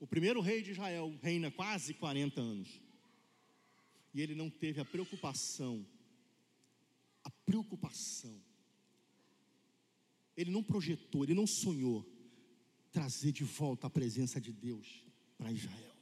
O primeiro rei de Israel reina quase 40 anos. E ele não teve a preocupação, a preocupação. Ele não projetou, ele não sonhou trazer de volta a presença de Deus para Israel.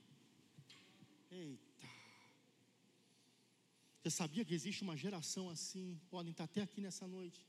Eita. Você sabia que existe uma geração assim? Podem estar até aqui nessa noite.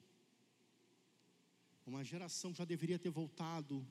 Uma geração já deveria ter voltado,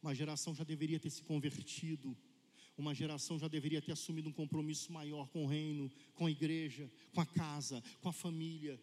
uma geração já deveria ter se convertido, uma geração já deveria ter assumido um compromisso maior com o reino, com a igreja, com a casa, com a família.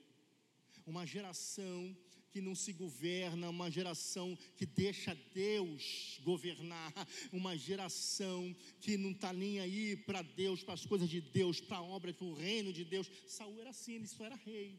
Uma geração que não se governa, uma geração que deixa Deus governar, uma geração que não está nem aí para Deus, para as coisas de Deus, para a obra, para o reino de Deus. Saul era assim, ele só era rei.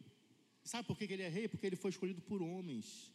Sabe por que ele é rei? Porque ele foi escolhido por homens,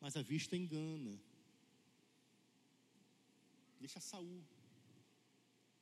mas a vista engana. Deixa Saul.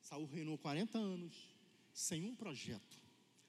Saul reinou 40 anos sem um projeto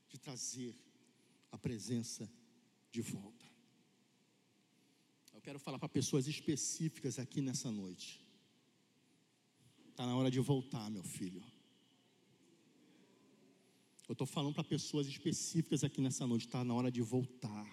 de trazer a presença de volta. Eu quero falar para pessoas específicas aqui nessa noite. Está na hora de voltar, meu filho. Eu estou falando para pessoas específicas aqui nessa noite. Está na hora de voltar.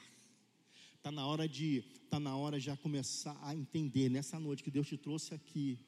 Está na hora de, tá na hora já começar a entender nessa noite que Deus te trouxe aqui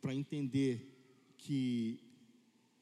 para entender que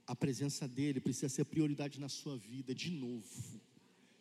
a presença dele precisa ser prioridade na sua vida de novo,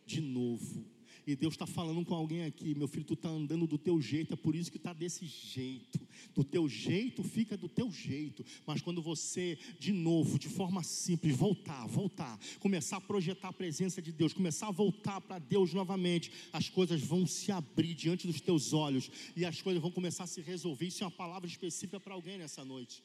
de novo. E Deus está falando com alguém aqui, meu filho, tu está andando do teu jeito, é por isso que está desse jeito. Do teu jeito fica do teu jeito. Mas quando você, de novo, de forma simples, voltar, voltar, começar a projetar a presença de Deus, começar a voltar para Deus novamente, as coisas vão se abrir diante dos teus olhos e as coisas vão começar a se resolver. Isso é uma palavra específica para alguém nessa noite.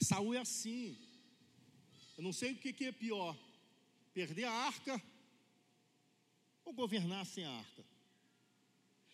Saúl é assim. Eu não sei o que, é pior: perder a arca ou governar sem a arca?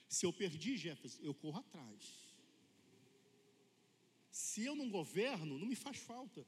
Se eu perdi, Jefferson, eu corro atrás. Se eu não governo, não me faz falta.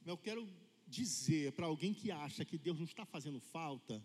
Mas eu quero dizer para alguém que acha que Deus não está fazendo falta,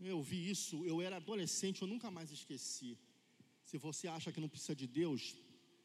eu vi isso, eu era adolescente, eu nunca mais esqueci. Se você acha que não precisa de Deus,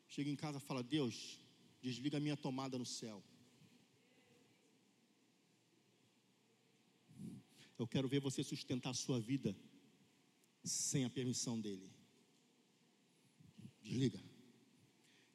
chega em casa e fala: Deus, desliga a minha tomada no céu. Eu quero ver você sustentar a sua vida sem a permissão dele. Desliga.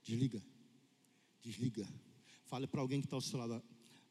Desliga. Desliga. Fale para alguém que está ao seu lado.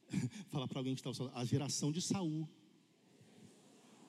Fala para alguém que está ao seu lado. A geração de Saul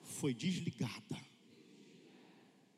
foi desligada.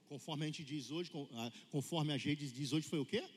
Conforme a gente diz hoje, conforme a gente diz hoje, foi o quê?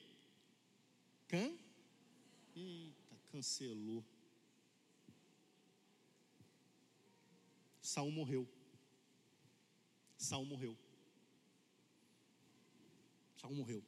Can? Eita, cancelou. Saul morreu. Saul morreu. Saul morreu.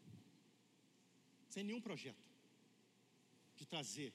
Sem nenhum projeto de trazer,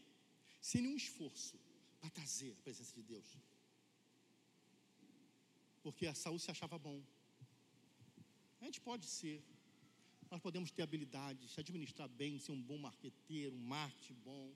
sem nenhum esforço para trazer a presença de Deus. Porque a Saul se achava bom. A gente pode ser, nós podemos ter habilidades, administrar bem, ser um bom marqueteiro, um marketing bom,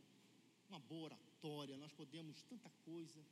uma boa oratória, nós podemos tanta coisa.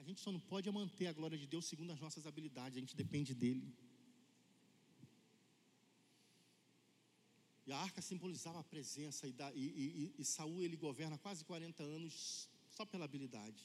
A gente só não pode manter a glória de Deus segundo as nossas habilidades, a gente depende dele. E a arca simbolizava a presença, e, da, e, e, e Saul ele governa quase 40 anos só pela habilidade.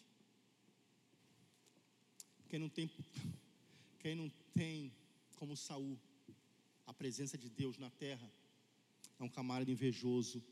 Quem não tem, quem não tem como Saul a presença de Deus na terra é um camarada invejoso,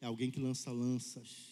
é alguém que lança lanças,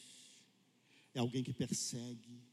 é alguém que persegue.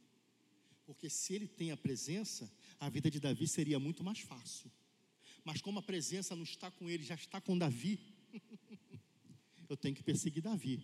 Porque se ele tem a presença, a vida de Davi seria muito mais fácil. Mas como a presença não está com ele, já está com Davi, eu tenho que perseguir Davi,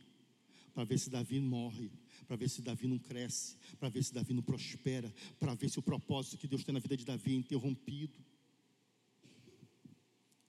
para ver se Davi morre, para ver se Davi não cresce, para ver se Davi não prospera, para ver se o propósito que Deus tem na vida de Davi é interrompido.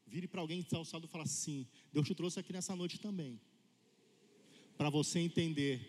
Vire para alguém que está alçado e fala assim: Deus te trouxe aqui nessa noite também, para você entender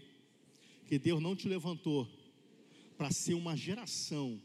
que Deus não te levantou para ser uma geração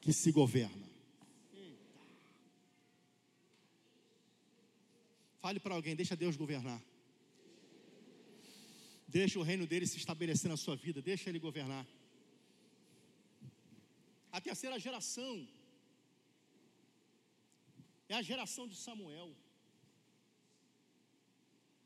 que se governa. Fale para alguém, deixa Deus governar. Deixa o reino dele se estabelecer na sua vida, deixa ele governar. A terceira geração é a geração de Samuel.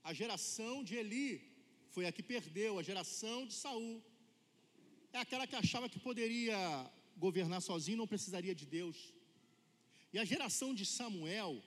A geração de Eli foi a que perdeu, a geração de Saul é aquela que achava que poderia governar sozinho, não precisaria de Deus. E a geração de Samuel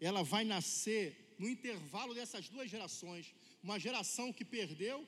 ela vai nascer no intervalo dessas duas gerações, uma geração que perdeu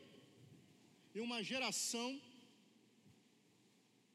e uma geração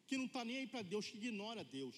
que não está nem aí para Deus, que ignora Deus.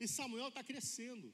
E Samuel está crescendo.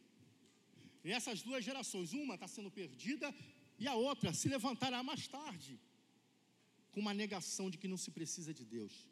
E essas duas gerações, uma está sendo perdida e a outra se levantará mais tarde, com uma negação de que não se precisa de Deus.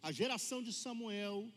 A geração de Samuel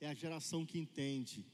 é a geração que entende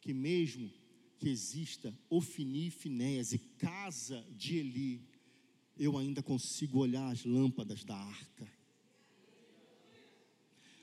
que mesmo que exista Ofini, Finéias e casa de Eli, eu ainda consigo olhar as lâmpadas da arca.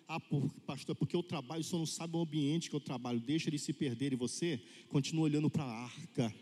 Ah, por, pastor, porque eu trabalho, o senhor não sabe o ambiente que eu trabalho, deixa ele se perder e você continua olhando para a arca.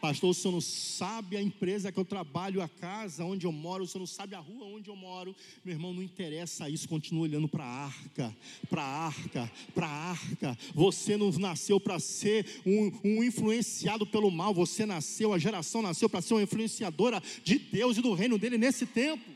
Pastor, o senhor não sabe a empresa que eu trabalho, a casa onde eu moro, o senhor não sabe a rua onde eu moro. Meu irmão, não interessa isso, continua olhando para a arca, para a arca, para a arca. Você não nasceu para ser um, um, influenciado pelo mal, você nasceu, a geração nasceu para ser uma influenciadora de Deus e do reino dele nesse tempo.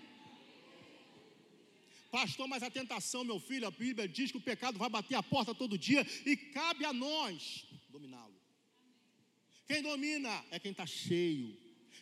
Pastor, mas a tentação, meu filho, a Bíblia diz que o pecado vai bater a porta todo dia e cabe a nós dominá-lo. Quem domina é quem está cheio.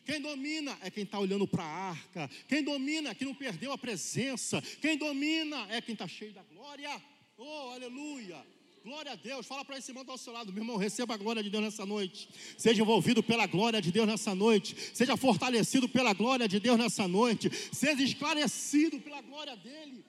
Quem domina é quem está olhando para a arca. Quem domina é quem não perdeu a presença. Quem domina é quem está cheio da glória. Oh, aleluia. Glória a Deus. Fala para esse irmão está ao seu lado. Meu irmão, receba a glória de Deus nessa noite. Seja envolvido pela glória de Deus nessa noite. Seja fortalecido pela glória de Deus nessa noite. Seja esclarecido pela glória dele.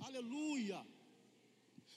Aleluia.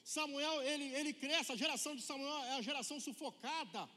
Samuel, ele, ele cresce. A geração de Samuel é a geração sufocada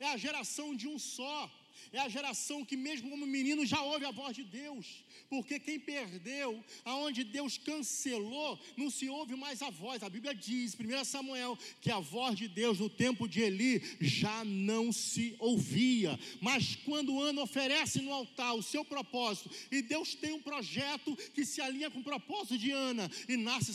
é a geração de um só, é a geração que, mesmo como menino, já ouve a voz de Deus, porque quem perdeu, aonde Deus cancelou, não se ouve mais a voz. A Bíblia diz, 1 Samuel, que a voz de Deus no tempo de Eli já não se ouvia. Mas quando Ana oferece no altar o seu propósito, e Deus tem um projeto que se alinha com o propósito de Ana, e nasce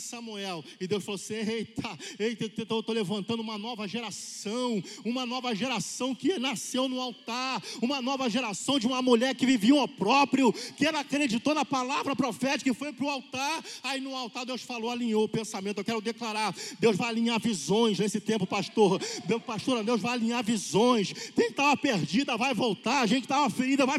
Samuel, e Deus falou assim: eita, eita, eu estou levantando uma nova geração, uma nova geração que nasceu no altar, uma nova geração de uma mulher que vivia o próprio, que ela acreditou acreditou na palavra profética e foi para o altar. Aí no altar Deus falou, alinhou o pensamento. Eu quero declarar: Deus vai alinhar visões nesse tempo, pastor. Pastor, Deus vai alinhar visões. Quem estava perdida vai voltar. A gente que estava ferida vai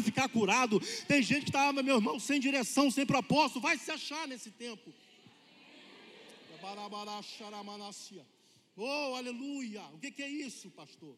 ficar curado. Tem gente que estava, meu irmão, sem direção, sem propósito, vai se achar nesse tempo. Oh, aleluia! O que, que é isso, pastor?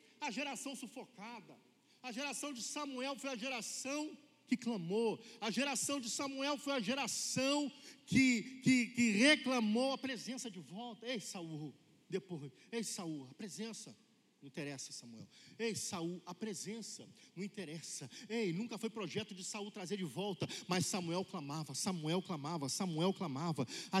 A geração sufocada. A geração de Samuel foi a geração que clamou. A geração de Samuel foi a geração que, que, que reclamou a presença de volta. Ei, Saul, depois, ei, Saul, a presença. Não interessa, Samuel. Ei, Saul, a presença não interessa. Ei, nunca foi projeto de Saul trazer de volta, mas Samuel clamava, Samuel clamava, Samuel clamava. A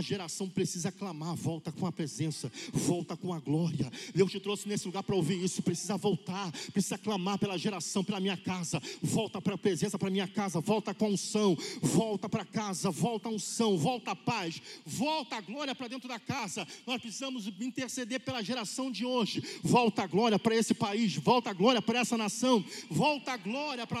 geração precisa clamar, volta com a presença, volta com a glória. Deus te trouxe nesse lugar para ouvir isso. Precisa voltar, precisa clamar pela geração, pela minha casa. Volta para a presença, para minha casa. Volta com a unção, volta para casa, volta a unção, volta a paz, volta a glória para dentro da casa. Nós precisamos interceder pela geração de hoje. Volta a glória glória para esse país, volta a glória para essa nação, volta a glória para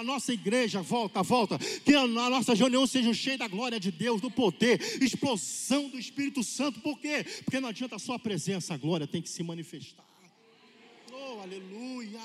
a nossa igreja, volta, volta. Que a nossa reunião seja cheia da glória de Deus, do poder, explosão do Espírito Santo. Por quê? Porque não adianta só a presença, a glória tem que se manifestar. Oh, aleluia!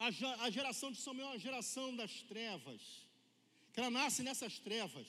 A geração de Samuel é uma geração das trevas, que ela nasce nessas trevas,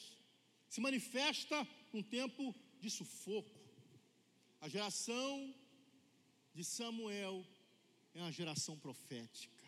se manifesta num tempo de sufoco. A geração de Samuel é uma geração profética.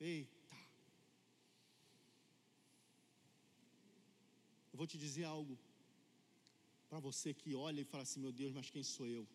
Eita. Eu vou te dizer algo para você que olha e fala assim: meu Deus, mas quem sou eu?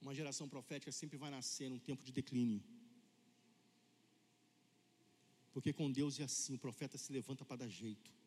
Uma geração profética sempre vai nascer num tempo de declínio. Porque com Deus é assim: o profeta se levanta para dar jeito.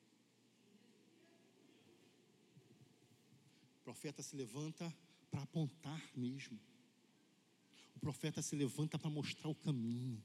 Profeta se levanta para apontar mesmo. O profeta se levanta para mostrar o caminho.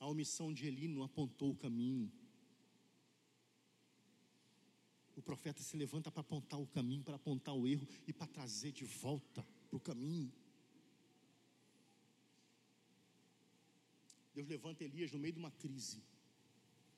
A omissão de Eli não apontou o caminho. O profeta se levanta para apontar o caminho, para apontar o erro e para trazer de volta para o caminho. Deus levanta Elias no meio de uma crise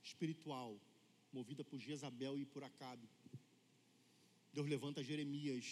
espiritual, movida por Jezabel e por Acabe. Deus levanta Jeremias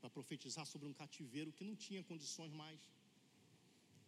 para profetizar sobre um cativeiro que não tinha condições mais.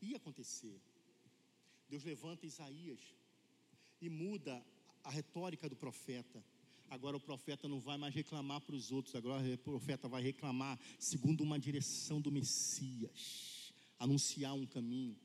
Ia acontecer. Deus levanta Isaías e muda a retórica do profeta. Agora o profeta não vai mais reclamar para os outros, agora o profeta vai reclamar segundo uma direção do Messias, anunciar um caminho.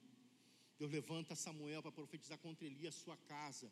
Deus levanta Samuel para profetizar contra Eli a sua casa.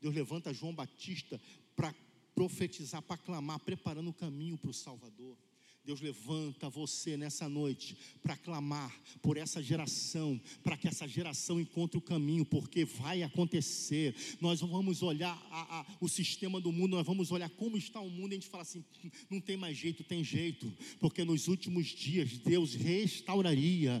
Deus levanta João Batista para profetizar, para clamar, preparando o caminho para o Salvador. Deus levanta você nessa noite para clamar por essa geração, para que essa geração encontre o caminho, porque vai acontecer. Nós vamos olhar a, a, o sistema do mundo, nós vamos olhar como está o mundo e a gente fala assim: não tem mais jeito, tem jeito, porque nos últimos dias Deus restauraria,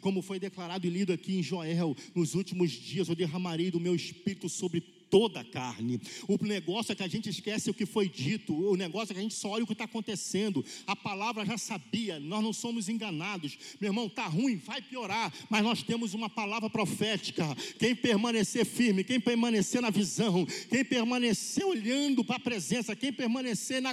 como foi declarado e lido aqui em Joel: nos últimos dias eu derramarei do meu espírito sobre toda a carne. O negócio é que a gente esquece o que foi dito, o negócio é que a gente só olha o que está acontecendo. A palavra já sabia, nós não somos enganados. Meu irmão, está ruim, vai piorar, mas nós temos uma palavra profética. Quem permanecer firme, quem permanecer na visão, quem permanecer olhando para a presença, quem permanecer na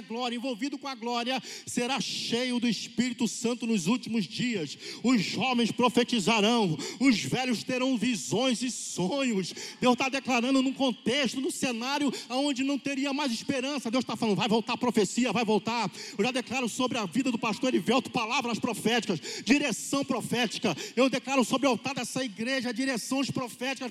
glória, envolvido com a glória, será cheio do Espírito Santo nos últimos dias. Os jovens profetizarão, os velhos terão visões e sonhos. Deus está declarando num contexto contexto, no cenário onde não teria mais esperança. Deus está falando, vai voltar a profecia, vai voltar. Eu já declaro sobre a vida do pastor Erivelto palavras proféticas, direção profética. Eu declaro sobre o altar dessa igreja direções proféticas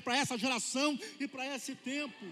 para essa geração e para esse tempo.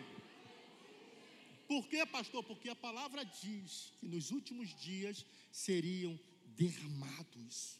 Por quê, pastor? Porque a palavra diz que nos últimos dias seriam derramados.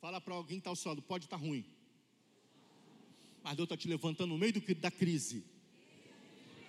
Fala para alguém que está ao seu lado, pode estar tá ruim. Mas Deus está te levantando no meio do, da crise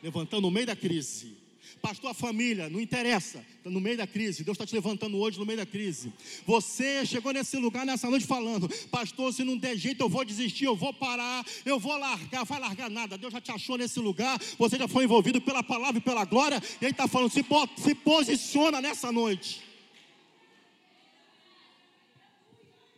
levantando no meio da crise. Pastor, a família, não interessa, está no meio da crise. Deus está te levantando hoje no meio da crise. Você chegou nesse lugar nessa noite falando, Pastor, se não der jeito, eu vou desistir, eu vou parar, eu vou largar. Vai largar nada. Deus já te achou nesse lugar. Você já foi envolvido pela palavra e pela glória. E Ele está falando, se, se posiciona nessa noite.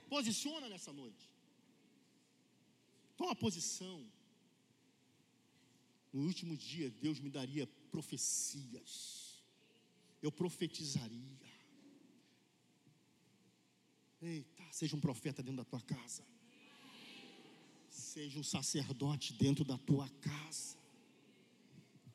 Posiciona nessa noite. Toma posição. No último dia, Deus me daria profecias. Eu profetizaria. Eita, seja um profeta dentro da tua casa. Seja um sacerdote dentro da tua casa.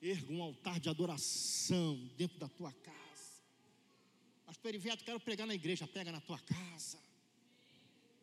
Erga um altar de adoração dentro da tua casa. Pastor Eriveto, quero pregar na igreja, pega na tua casa.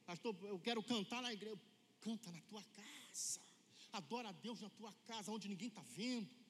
Pastor, eu quero cantar na igreja, canta na tua casa. Adora a Deus na tua casa, onde ninguém está vendo.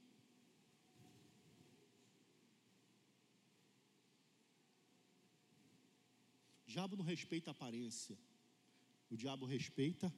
diabo não respeita a aparência. O diabo respeita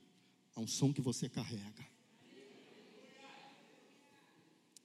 a unção que você carrega.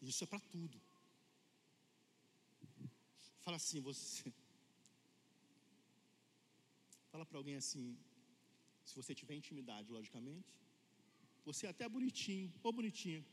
Isso é para tudo. Fala assim, você. Fala para alguém assim, se você tiver intimidade, logicamente. Você é até bonitinho, ou bonitinha.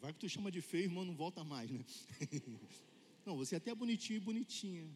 Vai que tu chama de feio, irmão, não volta mais, né? Não, você é até bonitinho e bonitinha.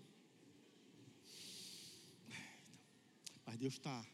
Mas Deus está.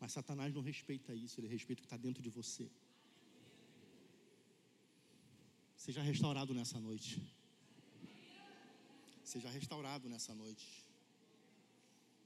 Mas Satanás não respeita isso, ele respeita o que está dentro de você. Seja restaurado nessa noite. Seja restaurado nessa noite.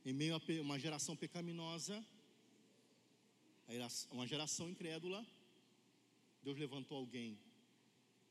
Em meio a uma geração pecaminosa, uma geração incrédula, Deus levantou alguém.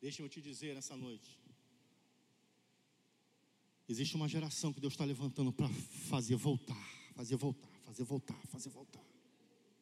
Deixa-me te dizer nessa noite. Existe uma geração que Deus está levantando para fazer voltar, fazer voltar, fazer voltar, fazer voltar.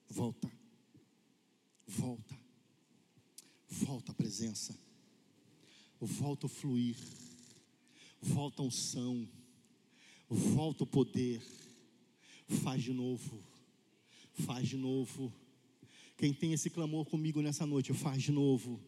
Volta, volta, volta a presença, volta o fluir, volta a unção, volta o poder. Faz de novo, faz de novo. Quem tem esse clamor comigo nessa noite, faz de novo.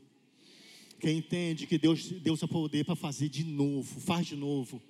Quem entende que Deus deu seu poder para fazer de novo, faz de novo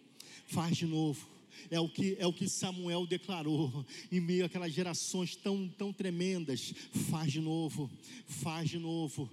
faz de novo. É o que é o que Samuel declarou em meio àquelas gerações tão tão tremendas. Faz de novo, faz de novo,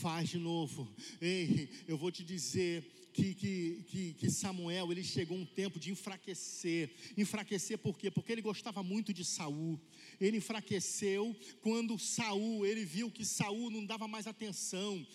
faz de novo. Ei, eu vou te dizer, que, que, que, que, Samuel ele chegou um tempo de enfraquecer. Enfraquecer por quê? Porque ele gostava muito de Saul ele enfraqueceu quando Saul, ele viu que Saul não dava mais atenção.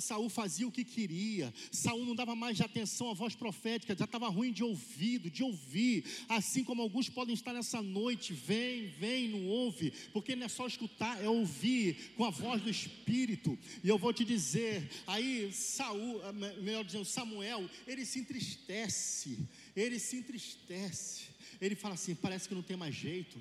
Saul fazia o que queria. Saul não dava mais atenção à voz profética, já estava ruim de ouvido, de ouvir. Assim como alguns podem estar nessa noite, vem, vem, não ouve, porque não é só escutar, é ouvir com a voz do Espírito. E eu vou te dizer, aí Saul, melhor dizendo, Samuel, ele se entristece, ele se entristece ele fala assim: parece que não tem mais jeito,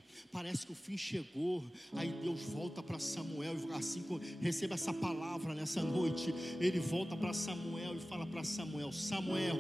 parece que o fim chegou. Aí Deus volta para Samuel assim receba essa palavra nessa noite. Ele volta para Samuel e fala para Samuel: Samuel,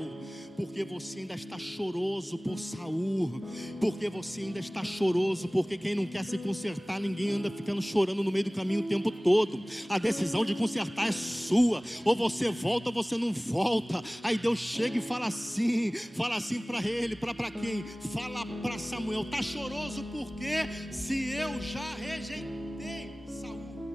porque você ainda está choroso por Saul, porque você ainda está choroso, porque quem não quer se consertar, ninguém anda ficando chorando no meio do caminho o tempo todo. A decisão de consertar é sua, ou você volta ou você não volta. Aí Deus chega e fala assim, fala assim para ele, para quem? Fala para Samuel: Está choroso porque se eu já rejeitei Saul.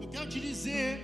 Eu quero te dizer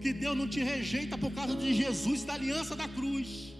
que Deus não te rejeita por causa de Jesus da aliança da cruz.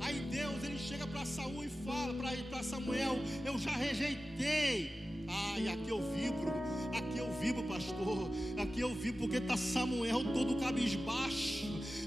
Aí Deus ele chega para Saul e fala para Samuel: Eu já rejeitei. Ai, aqui eu vibro, aqui eu vibro, pastor. Aqui eu vibro porque está Samuel todo cabisbaixo.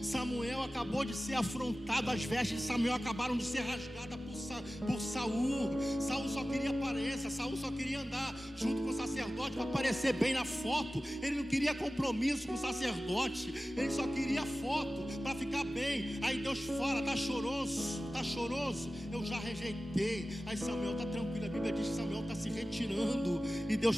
Samuel acabou de ser afrontado, as vestes de Samuel acabaram de ser rasgadas por, Sa, por Saul. Saul só queria aparência, Saul só queria andar junto com o sacerdote para aparecer bem na foto. Ele não queria compromisso com o sacerdote, ele só queria foto para ficar bem. Aí Deus fala: tá choroso, tá choroso, eu já rejeitei. Aí Samuel tá tranquilo, a Bíblia diz que Samuel está se retirando. E Deus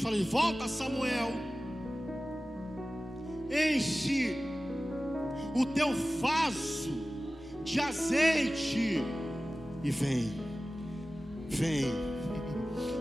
fala: volta, Samuel, enche o teu vaso de azeite e vem, vem,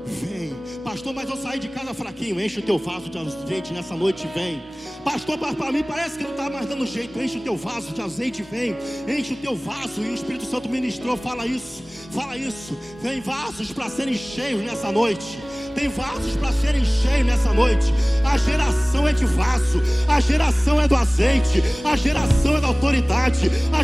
vem, pastor. Mas eu saí de casa fraquinho. Enche o teu vaso de azeite nessa noite, vem, pastor. Para mim parece que não está mais dando jeito. Enche o teu vaso de azeite, vem, enche o teu vaso. E o Espírito Santo ministrou. Fala isso, fala isso. Vem vasos para serem cheios nessa noite. Tem vasos para serem cheios nessa noite. A geração é de vaso, a geração é do azeite, a geração é da autoridade, a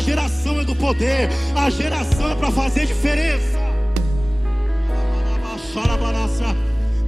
geração é do poder, a geração é para fazer diferença.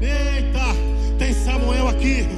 Eita, tem Samuel aqui.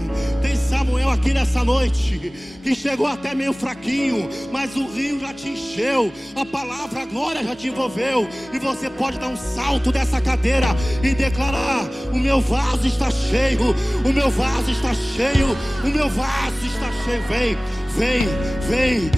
Samuel aqui nessa noite, que chegou até meio fraquinho, mas o rio já te encheu, a palavra, a glória já te envolveu, e você pode dar um salto dessa cadeira e declarar: O meu vaso está cheio, o meu vaso está cheio, o meu vaso está cheio. Vem, vem, vem,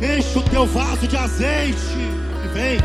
vem, enche o teu vaso de azeite, vem,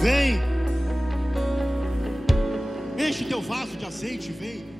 vem, enche o teu vaso de azeite, vem.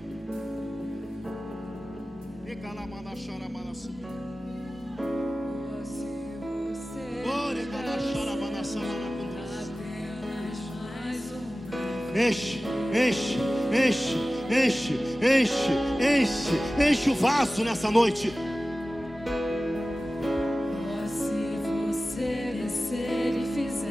Enche, enche, enche, enche, enche, enche, enche o vaso nessa noite.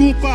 Deixa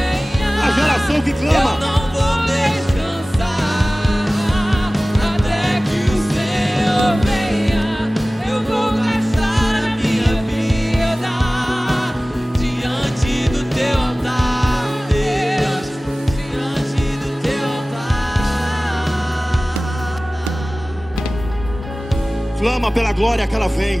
Clama pela glória que ela vem.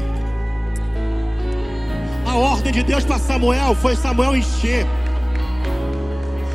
A ordem de Deus para Samuel foi Samuel encher.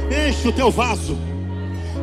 Enche o teu vaso.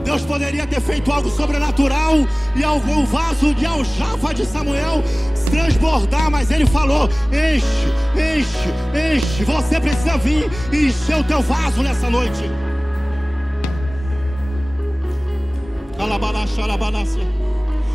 Deus poderia ter feito algo sobrenatural e algum vaso de aljava de Samuel transbordar, mas ele falou: enche, enche, enche. Você precisa vir e encher o teu vaso nessa noite.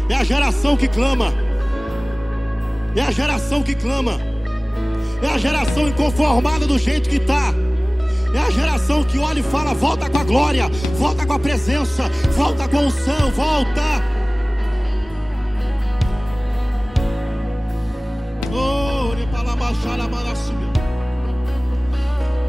É a geração que clama. É a geração que clama. É a geração inconformada do jeito que está. É a geração que olha e fala: volta com a glória, volta com a presença, volta com a unção, volta.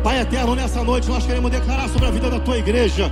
Pai eterno, nessa noite nós queremos declarar sobre a vida da tua igreja,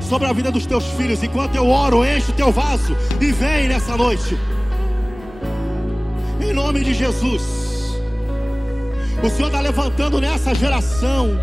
sobre a vida dos teus filhos. Enquanto eu oro, enche o teu vaso e vem nessa noite. Em nome de Jesus. O Senhor está levantando nessa geração.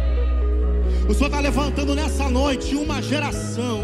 O Senhor está levantando nessa noite uma geração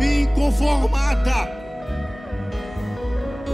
inconformada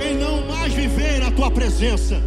em não mais viver na tua presença.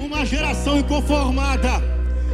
Uma geração inconformada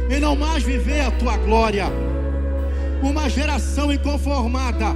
em não mais viver a tua glória. Uma geração inconformada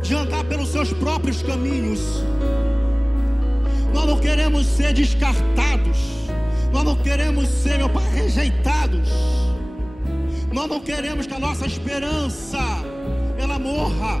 de andar pelos seus próprios caminhos. Nós não queremos ser descartados. Nós não queremos ser, meu Pai, rejeitados. Nós não queremos que a nossa esperança ela morra.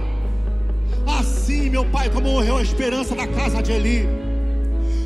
Assim, meu Pai, como morreu a esperança da casa de Eli.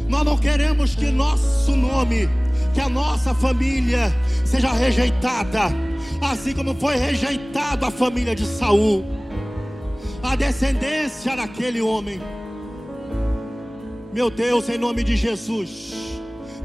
Nós não queremos que nosso nome, que a nossa família seja rejeitada, assim como foi rejeitado a família de Saul, a descendência daquele homem. Meu Deus, em nome de Jesus,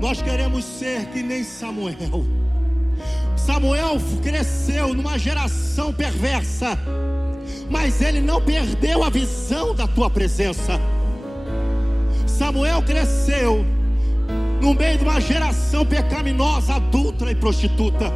nós queremos ser que nem Samuel. Samuel cresceu numa geração perversa, mas ele não perdeu a visão da tua presença. Samuel cresceu no meio de uma geração pecaminosa, adulta e prostituta,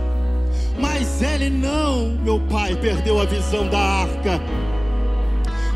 mas ele não, meu pai, perdeu a visão da arca.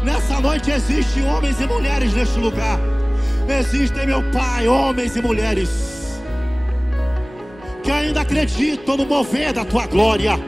Nessa noite existem homens e mulheres neste lugar. Existem, meu pai, homens e mulheres que ainda acreditam no mover da tua glória,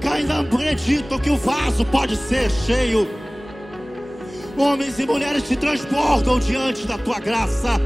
que ainda acreditam que o vaso pode ser cheio. Homens e mulheres te transportam diante da tua graça.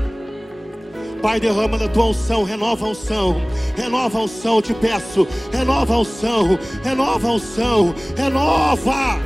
Pai, derrama da tua unção, renova a unção, renova a unção, te peço, renova a unção, renova a unção, renova.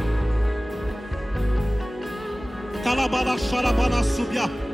Calabara, xarabana, subia.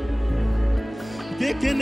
Que que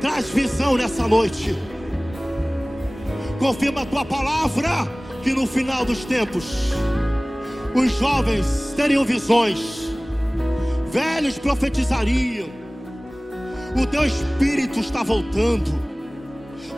Traz visão nessa noite. Confirma a tua palavra que no final dos tempos os jovens teriam visões, velhos profetizariam. O teu espírito está voltando,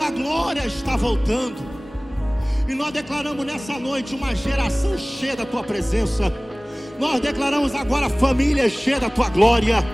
a glória está voltando, e nós declaramos nessa noite uma geração cheia da tua presença. Nós declaramos agora família cheia da tua glória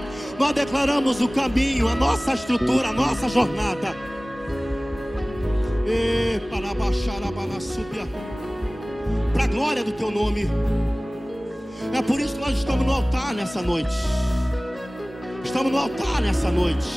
nós declaramos o caminho, a nossa estrutura, a nossa jornada. Para a glória do teu nome. É por isso que nós estamos no altar nessa noite. Estamos no altar nessa noite.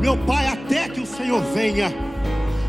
Meu Pai, até que o Senhor venha.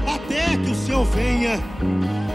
Até que o Senhor venha.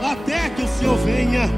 Até que o Senhor venha.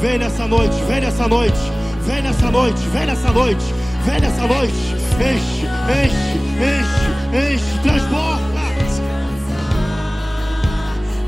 Vem nessa noite, vem nessa noite, vem nessa noite, vem nessa noite, vem nessa noite enche, enche, enche, enche, transporta.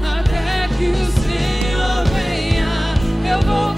Até que o Senhor venha, eu vou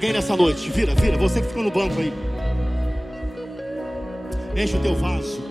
alguém nessa noite, vira, vira, você que ficou no banco aí. Enche o teu vaso.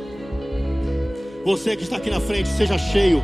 Você que está aqui na frente, seja cheio.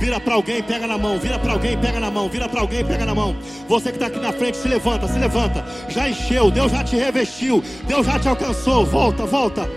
Vira para alguém, pega na mão. Vira para alguém, pega na mão. Vira para alguém, pega na mão. Você que está aqui na frente, se levanta, se levanta. Já encheu, Deus já te revestiu. Deus já te alcançou. Volta, volta.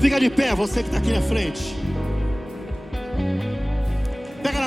Fica de pé, você que está aqui na frente.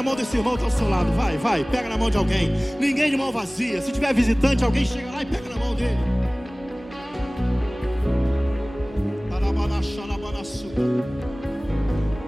Mão desse irmão que está ao seu lado. Vai, vai. Pega na mão de alguém. Ninguém de mão vazia. Se tiver visitante, alguém chega lá e pega na mão dele.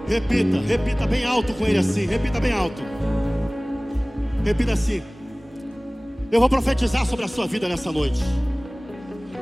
Repita, repita bem alto com ele assim. Repita bem alto. Repita assim. Eu vou profetizar sobre a sua vida nessa noite.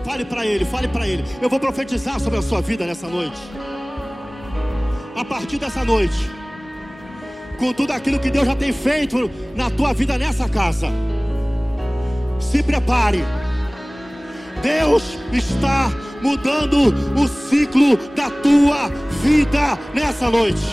Fale para ele, fale para ele. Eu vou profetizar sobre a sua vida nessa noite. A partir dessa noite, com tudo aquilo que Deus já tem feito na tua vida nessa casa, se prepare. Deus está mudando o ciclo da tua vida nessa noite.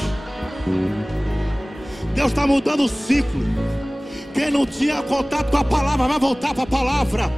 Deus está mudando o ciclo. Quem não tinha contato com a palavra, vai voltar para a palavra.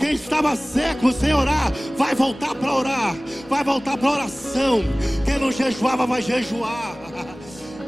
Quem estava seco sem orar, vai voltar para orar. Vai voltar para oração. Quem não jejuava, vai jejuar.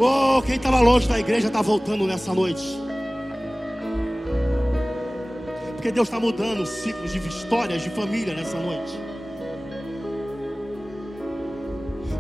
Oh, quem estava longe da igreja está voltando nessa noite. Porque Deus está mudando ciclos de histórias de família nessa noite.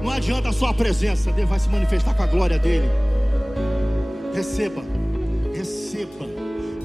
Não adianta a sua presença, Deus vai se manifestar com a glória dele. Receba, receba,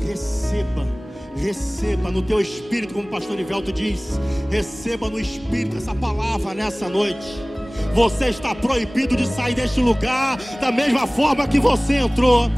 receba, receba no teu espírito, como o pastor Ivelto diz. Receba no espírito essa palavra nessa noite. Você está proibido de sair deste lugar da mesma forma que você entrou.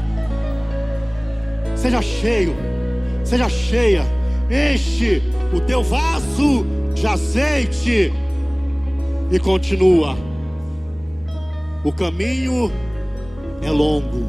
Seja cheio, seja cheia, enche o teu vaso de azeite e continua. O caminho é longo,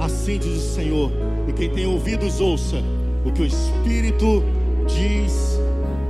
assim diz o Senhor. E quem tem ouvidos, ouça o que o Espírito diz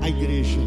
à igreja.